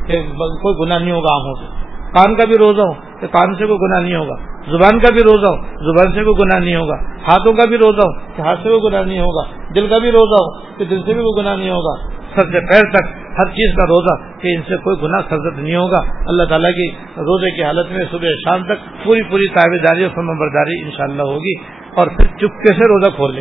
کہ کوئی گناہ نہیں ہوگا آنکھوں سے۔ کان کا بھی روزہ ہو کہ کان سے کوئی گناہ نہیں ہوگا۔ زبان کا بھی روزہ ہو، زبان سے کوئی گناہ نہیں ہوگا۔ ہاتھوں کا بھی روزہ ہو کہ ہاتھ سے کوئی گناہ نہیں ہوگا۔ دل کا بھی روزہ ہو کہ دل سے بھی کوئی گناہ نہیں ہوگا۔ سر سے پیر تک ہر چیز کا روزہ کہ ان سے کوئی گناہ سرزد نہیں ہوگا۔ اللہ تعالیٰ کی روزے کی حالت میں صبح شام تک پوری پوری تابے داری اور فرم برداری ان ہوگی اور پھر چپکے سے روزہ کھول لے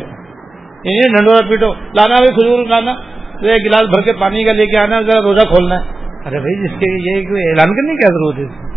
یعنی ڈنڈورا پیٹو، لانا بھی کھجور، لانا۔ تو ایک گلاس بھر کے پانی کا لے کے آنا، ذرا روزہ کھولنا ہے۔ ارے بھائی، جس کے یہ کوئی اعلان کرنے کی کیا ضرورت ہے؟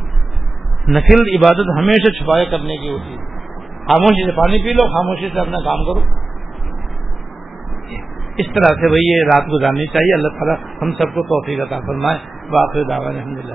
نفل، عبادت ہمیشہ چھپائے کرنے کی ہوتی ہے۔ خاموشی سے پانی پی لو، خاموشی سے اپنا کام کرو۔ اس طرح سے وہی یہ رات گزارنی چاہیے۔ اللہ تعالیٰ ہم سب کو توفیق عطا فرمائے۔ واقع دعوی الحمد للہ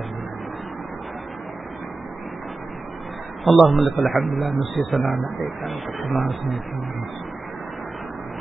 اللهم لك الحمد لله نسي سنانا عليك كما أثنيت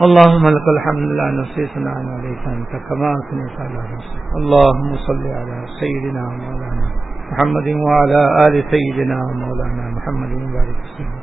اللهم لك الحمد لله نسي سنانا عليك أنت كما أثنيت على نفسك. اللهم صل على سيدنا مولانا محمد وعلى آل سيدنا مولانا محمد وبارك وسلم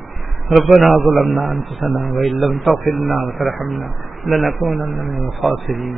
ربنا ظلمنا أنفسنا وإن لم تغفر لنا وترحمنا لنكونن من الخاسرين.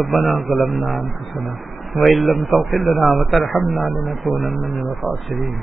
ربنا ظلمنا أنفسنا وإن لم تغفر لنا وترحمنا لنكونن من الخاسرين.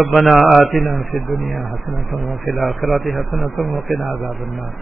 ربنا آتنا في الدنيا حسنة وفي الآخرة حسنة وقنا عذاب النار.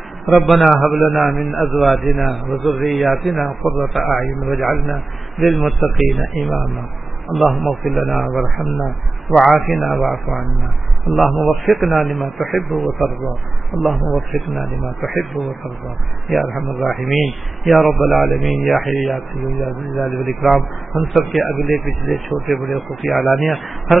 ربنا هب لنا من أزواجنا وذرياتنا قرة أعين واجعلنا للمتقين إماما. اللهم اغفر لنا وارحمنا وعافنا واعف عنا. اللهم وفقنا لما تحب وترضى. اللهم وفقنا لما تحب وترضى. يا ارحم الراحمین یا رب العالمین یا حی یا قیوم یا ذل جلال والاکرام ہم سب کے اگلے، پچھلے، چھوٹے، بڑے خفیہ اعلانیہ ہر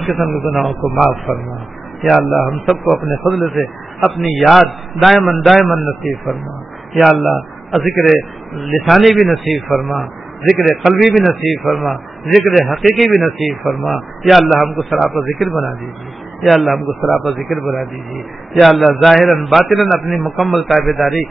قسم کے گناہوں کو معاف فرما. یا اللہ ہم سب کو اپنے فضل سے اپنی یاد دائمن دائمن نصیب فرما۔ یا اللہ ذکر لسانی بھی نصیب فرما، ذکر قلبی بھی نصیب فرما، ذکر حقیقی بھی نصیب فرما۔ یا اللہ ہم کو سراپا ذکر بنا دیجیے۔ یا اللہ ہم کو سراپا ذکر بنا دیجیے۔ یا اللہ ظاہر باطن اپنی مکمل تابے داری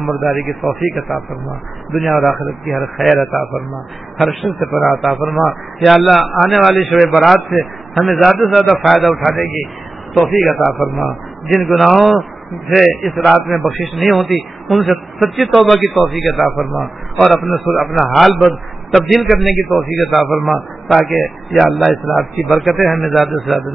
مرداری کی توفیق عطا فرما۔ دنیا اور آخرت کی ہر خیر عطا فرما۔ ہر شخص پر عطا فرما۔ یا اللہ آنے والی شب برات سے ہمیں زیادہ سے زیادہ فائدہ اٹھانے کی توفیق عطا فرما۔ جن گناہوں سے اس رات میں بخشش نہیں ہوتی، ان سے سچی توبہ کی توفیق عطا فرما۔ اور اپنے اپنا حال بد تبدیل کرنے کی توفیق عطا فرما۔ تاکہ یا اللہ اس رات کی برکتیں ہمیں زیادہ سے زیادہ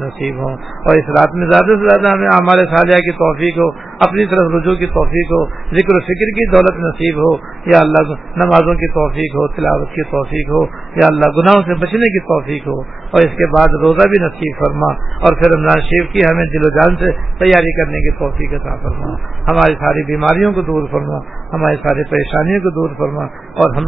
نصیب ہوں اور اس رات میں زیادہ سے زیادہ ہمیں ہمارے سالیہ کی توفیق ہو، اپنی طرف رجوع کی توفیق ہو، ذکر و فکر کی دولت نصیب ہو، یا اللہ نمازوں کی توفیق ہو، تلاوت کی توفیق ہو، یا اللہ گناہوں سے بچنے کی توفیق ہو، اور اس کے بعد روزہ بھی نصیب فرما اور پھر رمضان شریف کی ہمیں دل و جان سے تیاری کرنے کی توفیق عطا فرما۔ ہماری ساری بیماریوں کو دور فرما، ہماری ساری پریشانیوں کو دور فرما اور ہم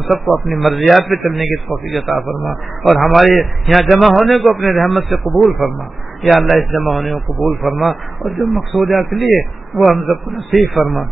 سب کو اپنی مرضیات پہ چلنے کی توفیق عطا فرما اور ہماری ہمارے یہاں جمع ہونے کو اپنے رحمت سے قبول فرما۔ یا اللہ اس جمع ہونے کو قبول فرما اور جو مقصود مقصودات لیے وہ ہم سب کو نصیب فرما۔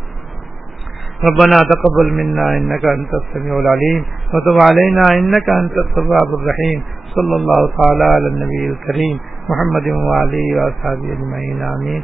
ربنا تقبل منا انك انت السميع العليم وتب علينا انك انت التواب الرحيم صلى الله تعالى على النبي الكريم محمد وعلي واصحابه اجمعين امين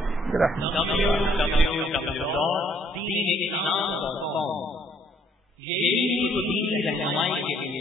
برحمتك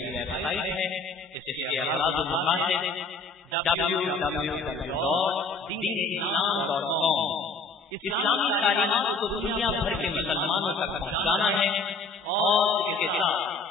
اسلامی تعلیمات کو دنیا بھر کے مسلمانوں تک پہنچانا ہے اور اس کے ساتھ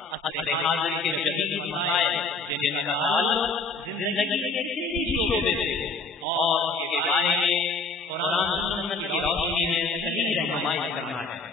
حاضر کے جدید مسائل جن کا تعلق زندگی کے کسی بھی شعبے سے اور اس کے بارے میں قرآن سنت کی روشنی میں صحیح رہنمائی کرنا ہے۔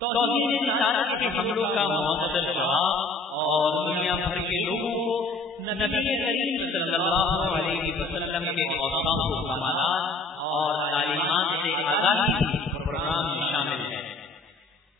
توحید رسالت کے حملوں کا معتدل جواب اور دنیا بھر کے لوگوں کو نبی کریم صلی اللہ علیہ وسلم کے اوسطوں کو کمالات اور تعلیمات سے آگاہی پروگرام میں شامل ہے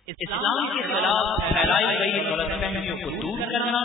اسلام کے خلاف پھیلائی گئی غلط فہمیوں کو دور کرنا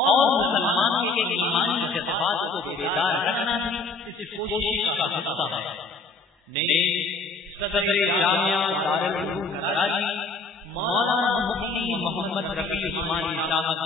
اور مسلمانوں کے ایمانی جذبات کو بیدار رکھنا بھی اس کوشش کا حصہ ہے۔ صدر جامعہ دارالعلوم کراچی مولانا مفتی محمد رفیع عثمانی صاحب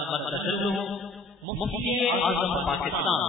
مفتی اعظم پاکستان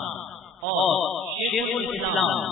اور شیخ الاسلام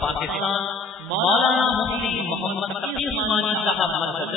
پاکستان، مولانا مفتی محمد رفیع عثمانی صاحب مرکز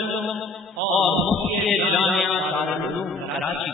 اور مفتی جامعہ دارالعلوم کراچی،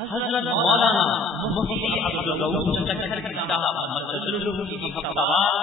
حضرت مولانا مفتی عبدالغفور صاحب مرکز کی ہفتہ وار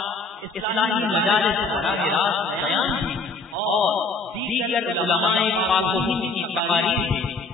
اسلامی مجالس براہ راست بیان کی۔ اور دیگر علماء پاک ہند کی تقاریر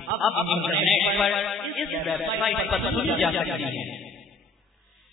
اب انٹرنیٹ پر اس ویب سائٹ پر سنی جا سکتی ہے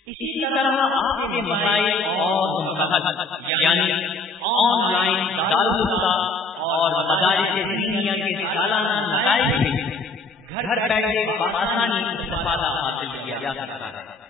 اسی طرح آپ کے مسائل اور یعنی آن لائن دارالفتا اور مدارس دینیا کے سالانہ نتائج سے گھر بیٹھے آسانی استفادہ حاصل کیا جا سکتا ہے۔